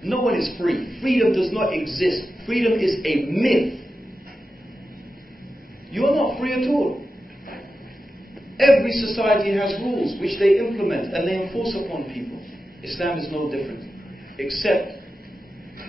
No one is free. Freedom does not exist. Freedom is a myth. You are not free at all. Every society has rules which they implement and they enforce upon people. Islam is no different. Except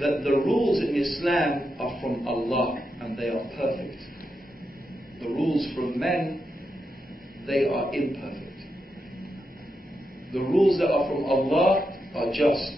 that the rules in Islam are from Allah and they are perfect. The rules from men, they are imperfect. The rules that are from Allah are just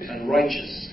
and righteous.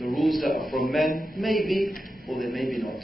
The rules that are from men may be or they may be not.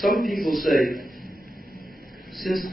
Some people say, since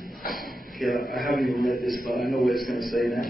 yeah, I haven't even read this, but I know what it's going to say now.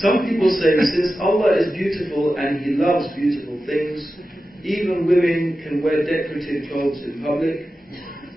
Some people say, since Allah is beautiful and He loves beautiful things, even women can wear decorative clothes in public.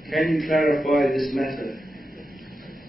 Can you clarify this matter?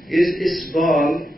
Is isbal,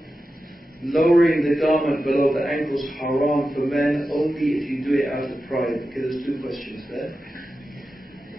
lowering the garment below the ankles, haram for men only if you do it out of pride? Okay, there's two questions there.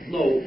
No,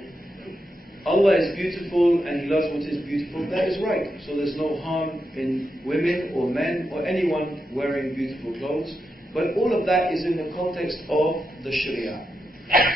Allah is beautiful and He loves what is beautiful, that is right. So there's no harm in women or men or anyone wearing beautiful clothes. But all of that is in the context of the Sharia.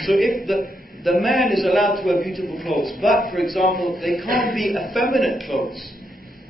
So if the, the man is allowed to wear beautiful clothes, but for example, they can't be effeminate clothes.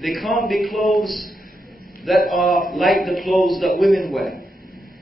They can't be clothes that are like the clothes that women wear.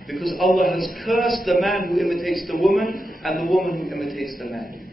Because Allah has cursed the man who imitates the woman and the woman who imitates the man.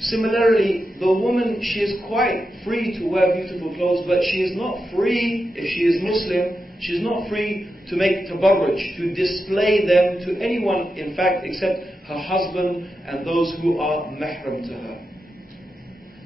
Similarly, the woman, she is quite free to wear beautiful clothes, but she is not free, if she is Muslim, she is not free to make tabarruj, to display them to anyone, in fact, except her husband and those who are mahram to her.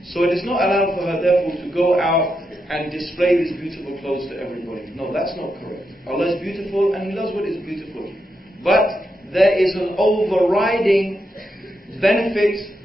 So it is not allowed for her, therefore, to go out and display these beautiful clothes to everybody. No, that's not correct. Allah is beautiful and He loves what is beautiful. But there is an overriding benefit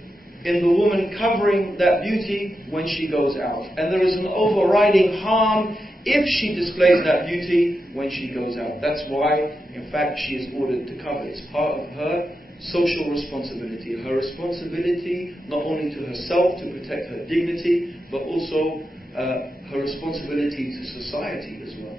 in the woman covering that beauty when she goes out. And there is an overriding harm if she displays that beauty when she goes out. That's why, in fact, she is ordered to cover. It's part of her social responsibility. Her responsibility not only to herself to protect her dignity, but also uh, her responsibility to society as well.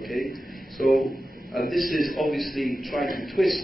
Okay? So, uh, this is obviously trying to twist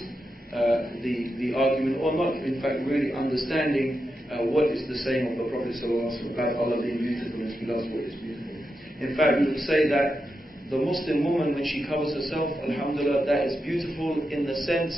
uh, the, the argument, or not, in fact, really understanding uh, what is the saying of the Prophet about Allah being beautiful and He loves what is beautiful. In fact, we would say that the Muslim woman, when she covers herself, Alhamdulillah, that is beautiful in the sense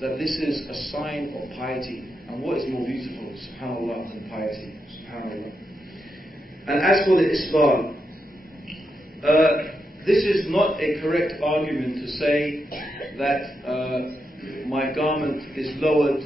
that this is a sign of piety. And what is more beautiful, subhanAllah, than piety? Subhanallah. And as for the isbal, uh, this is not a correct argument to say that. Uh, my garment is lowered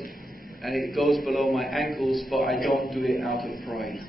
and it goes below my ankles, but I don't do it out of pride.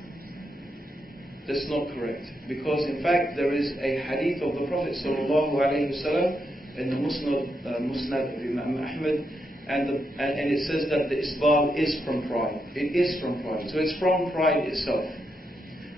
That's not correct. Because in fact there is a hadith of the Prophet ﷺ in the Musnad, uh, Musnad of Imam Ahmad and, the, and, and, it says that the isbal is from pride. It is from pride. So it's from pride itself.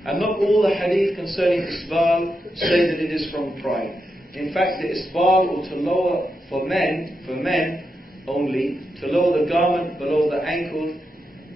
And not all the hadith concerning isbal say that it is from pride. In fact, the isbal or to lower for men, for men, only, to lower the garment below the ankle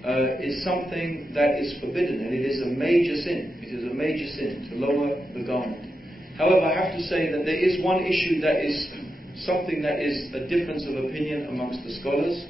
uh, is something that is forbidden and it is a major sin. It is a major sin to lower the garment. However, I have to say that there is one issue that is something that is a difference of opinion amongst the scholars,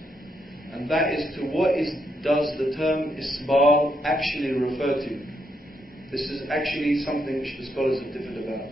and that is to what is does the term isbal actually refer to? This is actually something which the scholars have differed about.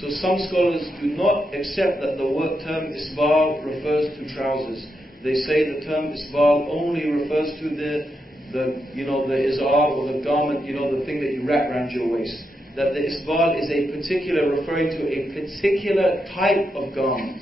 So some scholars do not accept that the word term isbal refers to trousers. They say the term isbal only refers to the, the you know, the izar or the garment, you know, the thing that you wrap around your waist. That the isbal is a particular, referring to a particular type of garment.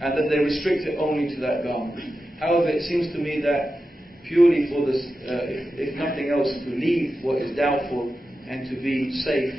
And that they restrict it only to that garment. However, it seems to me that purely for this, uh, if, if nothing else, to leave what is doubtful and to be safe,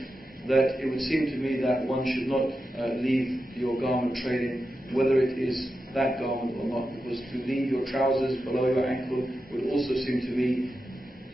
that it would seem to me that one should not uh, leave your garment trailing, whether it is that garment or not, because to leave your trousers below your ankle would also seem to me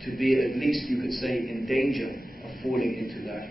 to be at least, you could say, in danger of falling into that.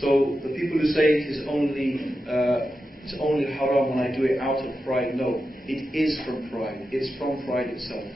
So the people who say it is only uh, it's only haram when I do it out of pride, no, it is from pride. It's from pride itself.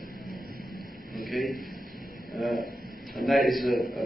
Okay. Uh, and that is a, a,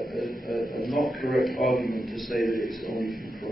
a, a not correct argument to say that it's only from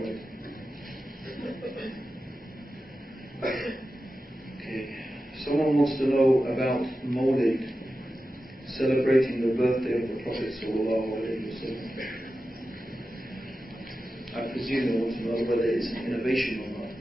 pride. Someone wants to know about Mawlid, celebrating the birthday of the Prophet I presume they want to know whether it's an innovation or not.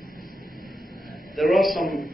There are some,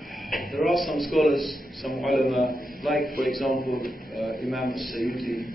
there are some scholars, some ulama, like for example uh, Imam As-Suyuti,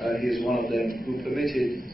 uh, he is one of them, who permitted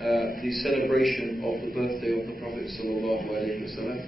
uh, the celebration of the birthday of the Prophet ﷺ,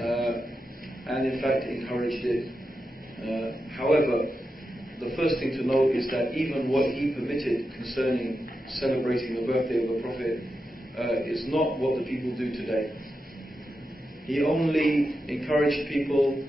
uh, and in fact encouraged it. Uh, however, the first thing to note is that even what he permitted concerning celebrating the birthday of the Prophet uh, is not what the people do today. He only encouraged people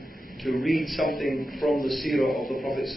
to read something from the seerah of the Prophet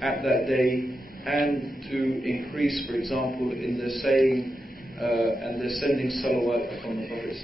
at that day and to increase, for example, in the saying uh, and the sending salawat upon the Prophet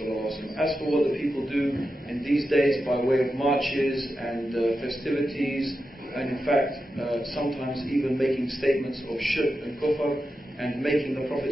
As for what the people do in these days by way of marches and uh, festivities, and in fact uh, sometimes even making statements of shirk and kufr and making the Prophet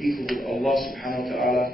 equal with Allah subhanahu wa ta'ala,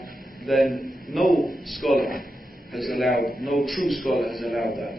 then no scholar has allowed, no true scholar has allowed that.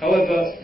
However,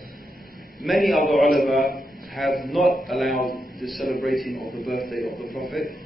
many other ulama have not allowed the celebrating of the birthday of the Prophet,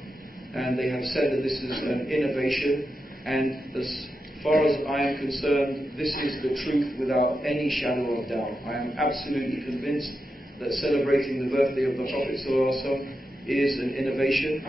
and they have said that this is an innovation, and as far as I am concerned, this is the truth without any shadow of doubt. I am absolutely convinced that celebrating the birthday of the Prophet ﷺ is an innovation,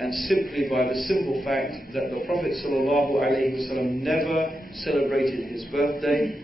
and simply by the simple fact that the Prophet ﷺ never celebrated his birthday,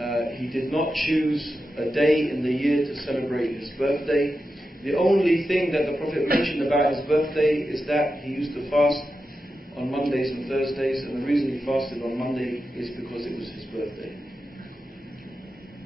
uh, he did not choose a day in the year to celebrate his birthday. The only thing that the Prophet mentioned about his birthday is that he used to fast on Mondays and Thursdays, and the reason he fasted on Monday is because it was his birthday.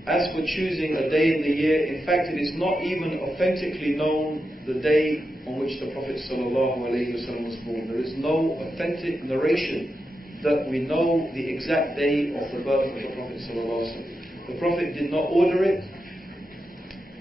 As for choosing a day in the year, in fact, it is not even authentically known the day on which the Prophet ﷺ was born. There is no authentic narration that we know the exact day of the birth of the Prophet ﷺ. The Prophet did not order it,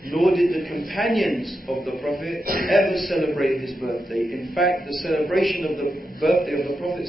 nor did the companions of the Prophet ever celebrate his birthday. In fact, the celebration of the birthday of the Prophet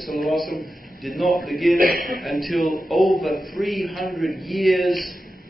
did not begin until over 300 years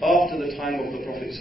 after the time of the Prophet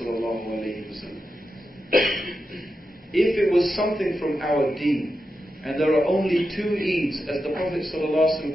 If it was something from our deen, and there are only two Eids, as the Prophet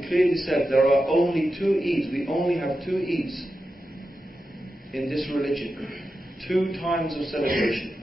clearly said, there are only two Eids. We only have two Eids in this religion. Two times of celebration.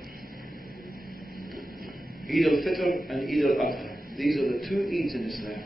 Eid al-Fitr and Eid al-Adha. These are the two Eids in Islam.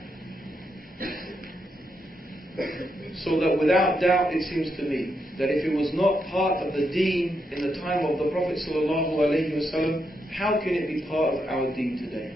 So that without doubt it seems to me that if it was not part of the deen in the time of the Prophet ﷺ, how can it be part of our deen today?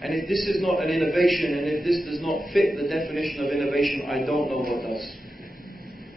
And if this is not an innovation, and if this does not fit the definition of innovation, I don't know what does.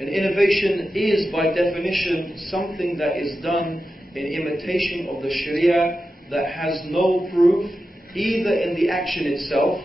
An innovation is, by definition, something that is done in imitation of the Sharia that has no proof, either in the action itself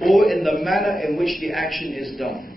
or in the manner in which the action is done.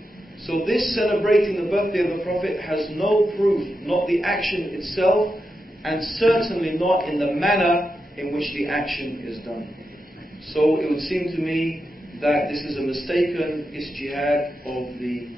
So this celebrating the birthday of the Prophet has no proof, not the action itself, and certainly not in the manner in which the action is done. So it would seem to me that this is a mistaken ijtihad of the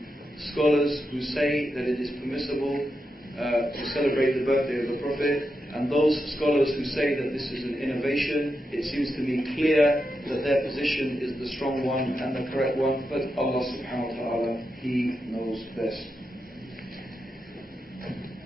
scholars who say that it is permissible uh, to celebrate the birthday of the Prophet, and those scholars who say that this is an innovation, it seems to me clear that their position is the strong one and the correct one, but Allah subhanahu wa ta'ala, He knows best.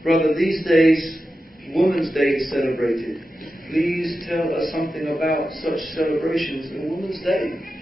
Brother, these days, Women's Day is celebrated. Please tell us something about such celebrations in Women's Day.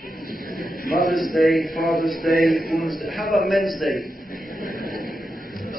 Mother's Day, Father's Day, Women's Day. How about Men's Day?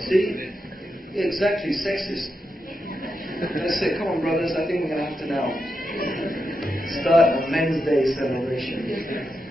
See? Exactly, sexist. Let's come on, brothers, I think we're going to have to now start a Men's Day celebration.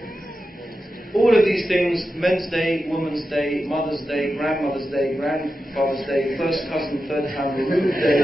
All of these things, Men's Day, Women's Day, Mother's Day, Grandmother's Day, Grandfather's Day, First Cousin, Third Hand Removed Day,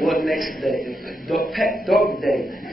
what next day? Pet dog day.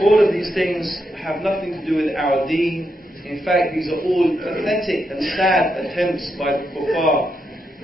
All of these things have nothing to do with our deen. In fact, these are all pathetic and sad attempts by the kuffar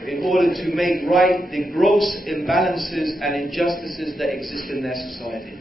in order to make right the gross imbalances and injustices that exist in their society.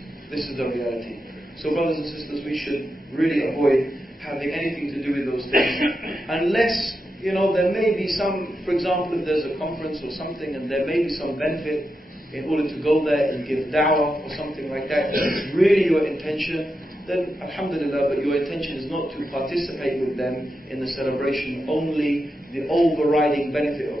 This is the reality. So, brothers and sisters, we should really avoid having anything to do with those things unless you know, there may be some, for example, if there's a conference or something and there may be some benefit in order to go there and give dawah or something like that, if it's really your intention, then alhamdulillah, but your intention is not to participate with them in the celebration, only the overriding benefit of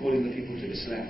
calling the people to Islam.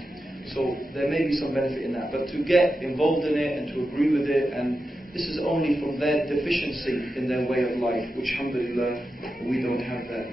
So there may be some benefit in that, but to get involved in it and to agree with it, and this is only from their deficiency in their way of life, which alhamdulillah, we don't have that.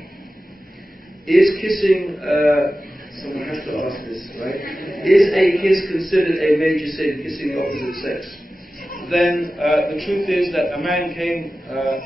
Is kissing uh, Someone has to ask this, right? Is a kiss considered a major sin, kissing the opposite sex? Then uh, the truth is that a man came. Uh,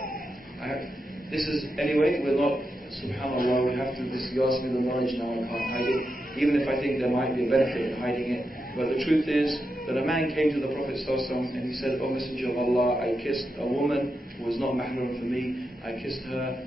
have, this is anyway. We're not. Subhanallah. We have to. This, you ask me the knowledge now. I can't hide it. Even if I think there might be a benefit in hiding it. But the truth is that a man came to the Prophet and he said, "O Messenger of Allah, I kissed a woman who was not mahram for me. I kissed her."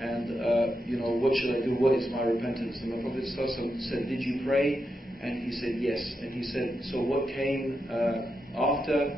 And uh, you know, what should I do? What is my repentance? And the Prophet said, Did you pray? And he said, Yes. And he said, So what came uh, after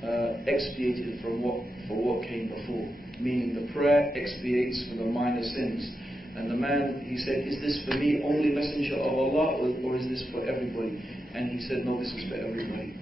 uh, expiated from what for what came before? Meaning the prayer expiates for the minor sins. And the man, he said, Is this for me, only messenger of Allah, or, or is this for everybody? And he said, No, this is for everybody.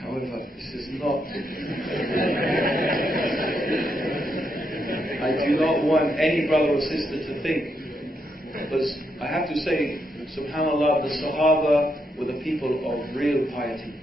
However, this is not. I do not want any brother or sister to think, because I have to say, subhanAllah, the Sahaba were the people of real piety,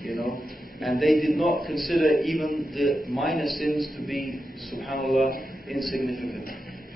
you know, and they did not consider even the minor sins to be, subhanAllah, insignificant.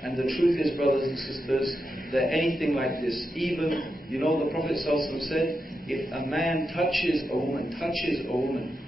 And the truth is, brothers and sisters, that anything like this, even, you know, the Prophet said, if a man touches a woman, touches a woman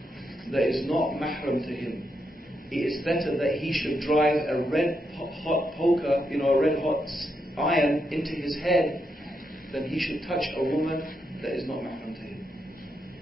that is not mahram to him, it is better that he should drive a red hot poker, you know, a red hot iron into his head than he should touch a woman that is not mahram to him.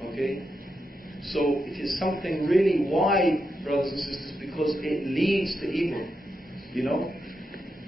Okay? So it is something really wide, brothers and sisters, because it leads to evil. You know?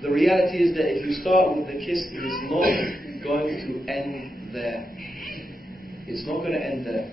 The reality is that if you start with the kiss, it is not going to end there. It's not going to end there.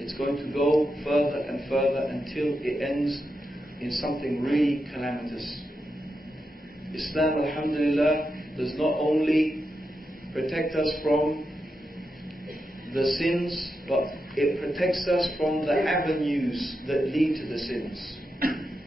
It's going to go further and further until it ends in something really calamitous. Islam, alhamdulillah, does not only protect us from the sins, but it protects us from the avenues that lead to the sins.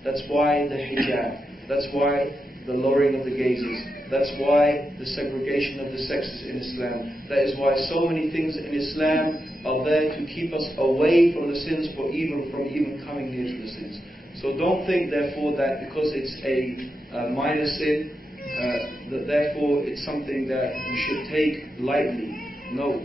That's why the hijab. That's why the lowering of the gazes. That's why the segregation of the sexes in Islam. That is why so many things in Islam are there to keep us away from the sins, for even from even coming near to the sins. So don't think, therefore, that because it's a, a minor sin, uh, that therefore it's something that you should take lightly. No,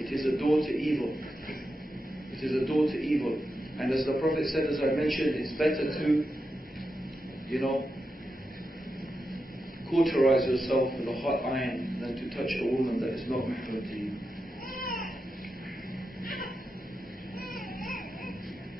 it is a door to evil. It is a door to evil. And as the Prophet said, as I mentioned, it's better to, you know, cauterize yourself with a hot iron than to touch a woman that is not mahram to you.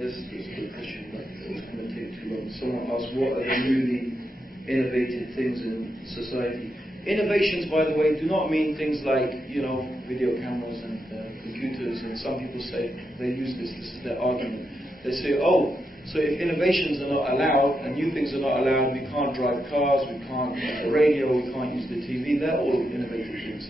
This is a good question, it's going to take too long. Someone asked, what are the newly innovative things in society? Innovations, by the way, do not mean things like, you know, video cameras and uh, computers, and some people say they use this, this is their argument. They say, oh, so if innovations are not allowed and new things are not allowed, we can't drive cars, we can't use the radio, we can't use the TV, they're all innovative things.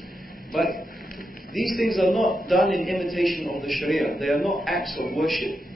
But these things are not done in imitation of the Sharia. They are not acts of worship.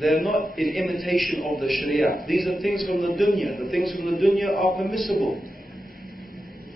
They're not in imitation of the Sharia. These are things from the dunya. The things from the dunya are permissible.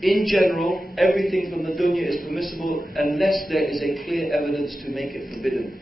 In general, everything from the dunya is permissible unless there is a clear evidence to make it forbidden.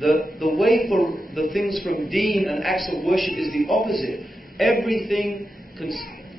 The, the way for the things from deen and acts of worship is the opposite. Everything,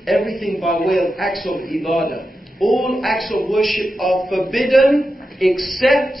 everything by way of acts of ibadah. All acts of worship are forbidden except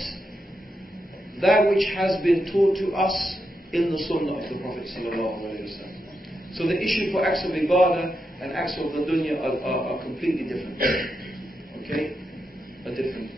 that which has been taught to us in the sunnah of the Prophet So the issue for acts of ibadah and acts of the dunya are, are, are completely different. Okay? Are different.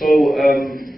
So, um,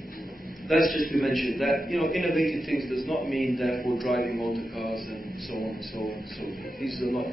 that's just to mention that, you know, innovative things does not mean therefore driving motor cars and so on and so on and so forth. These are not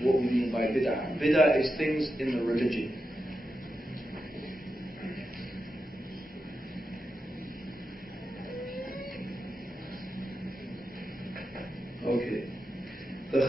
what we mean by bid'ah. Bid'ah is things in the religion.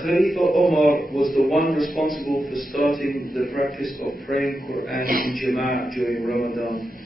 Khalifa Omar was the one responsible for starting the practice of praying Quran in Jama'ah during Ramadan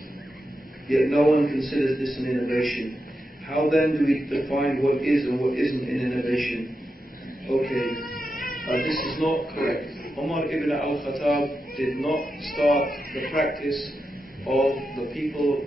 yet no one considers this an innovation. How then do we define what is and what isn't an innovation? Okay, uh, this is not correct. Omar ibn al-Khattab did not start the practice of the people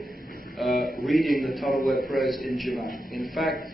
uh, reading the Taraweh prayers in Jama'ah. In fact,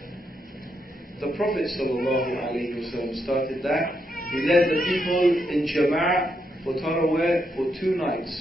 the Prophet ﷺ started that. He led the people in Jama'ah for Taraweh for two nights.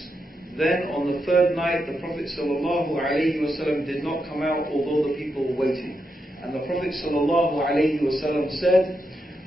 Then on the third night, the Prophet ﷺ did not come out, although the people were waiting. And the Prophet ﷺ said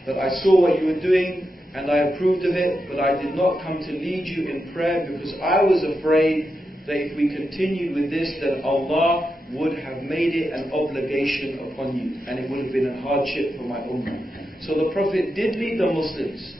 that I saw what you were doing and I approved of it, but I did not come to lead you in prayer because I was afraid that if we continued with this, then Allah would have made it an obligation upon you, and it would have been a hardship for my ummah. So the Prophet did lead the Muslims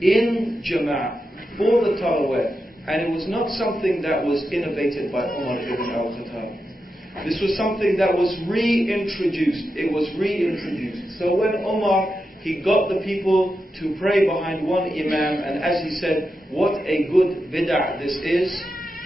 in Jama'ah for the Taraweh, and it was not something that was innovated by Umar ibn al-Khattab. This was something that was reintroduced. It was reintroduced. So when Umar he got the people to pray behind one Imam, and as he said, what a good bid'ah this is.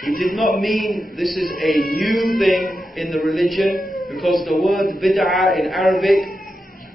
He did not mean this is a new thing in the religion, because the word bid'ah in Arabic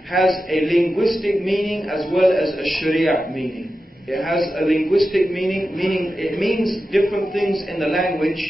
has a linguistic meaning as well as a sharia meaning. It has a linguistic meaning, meaning it means different things in the language,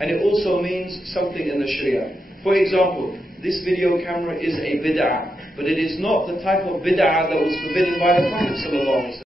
and it also means something in the sharia. For example, this video camera is a bid'ah, but it is not the type of bid'ah that was forbidden by the Prophet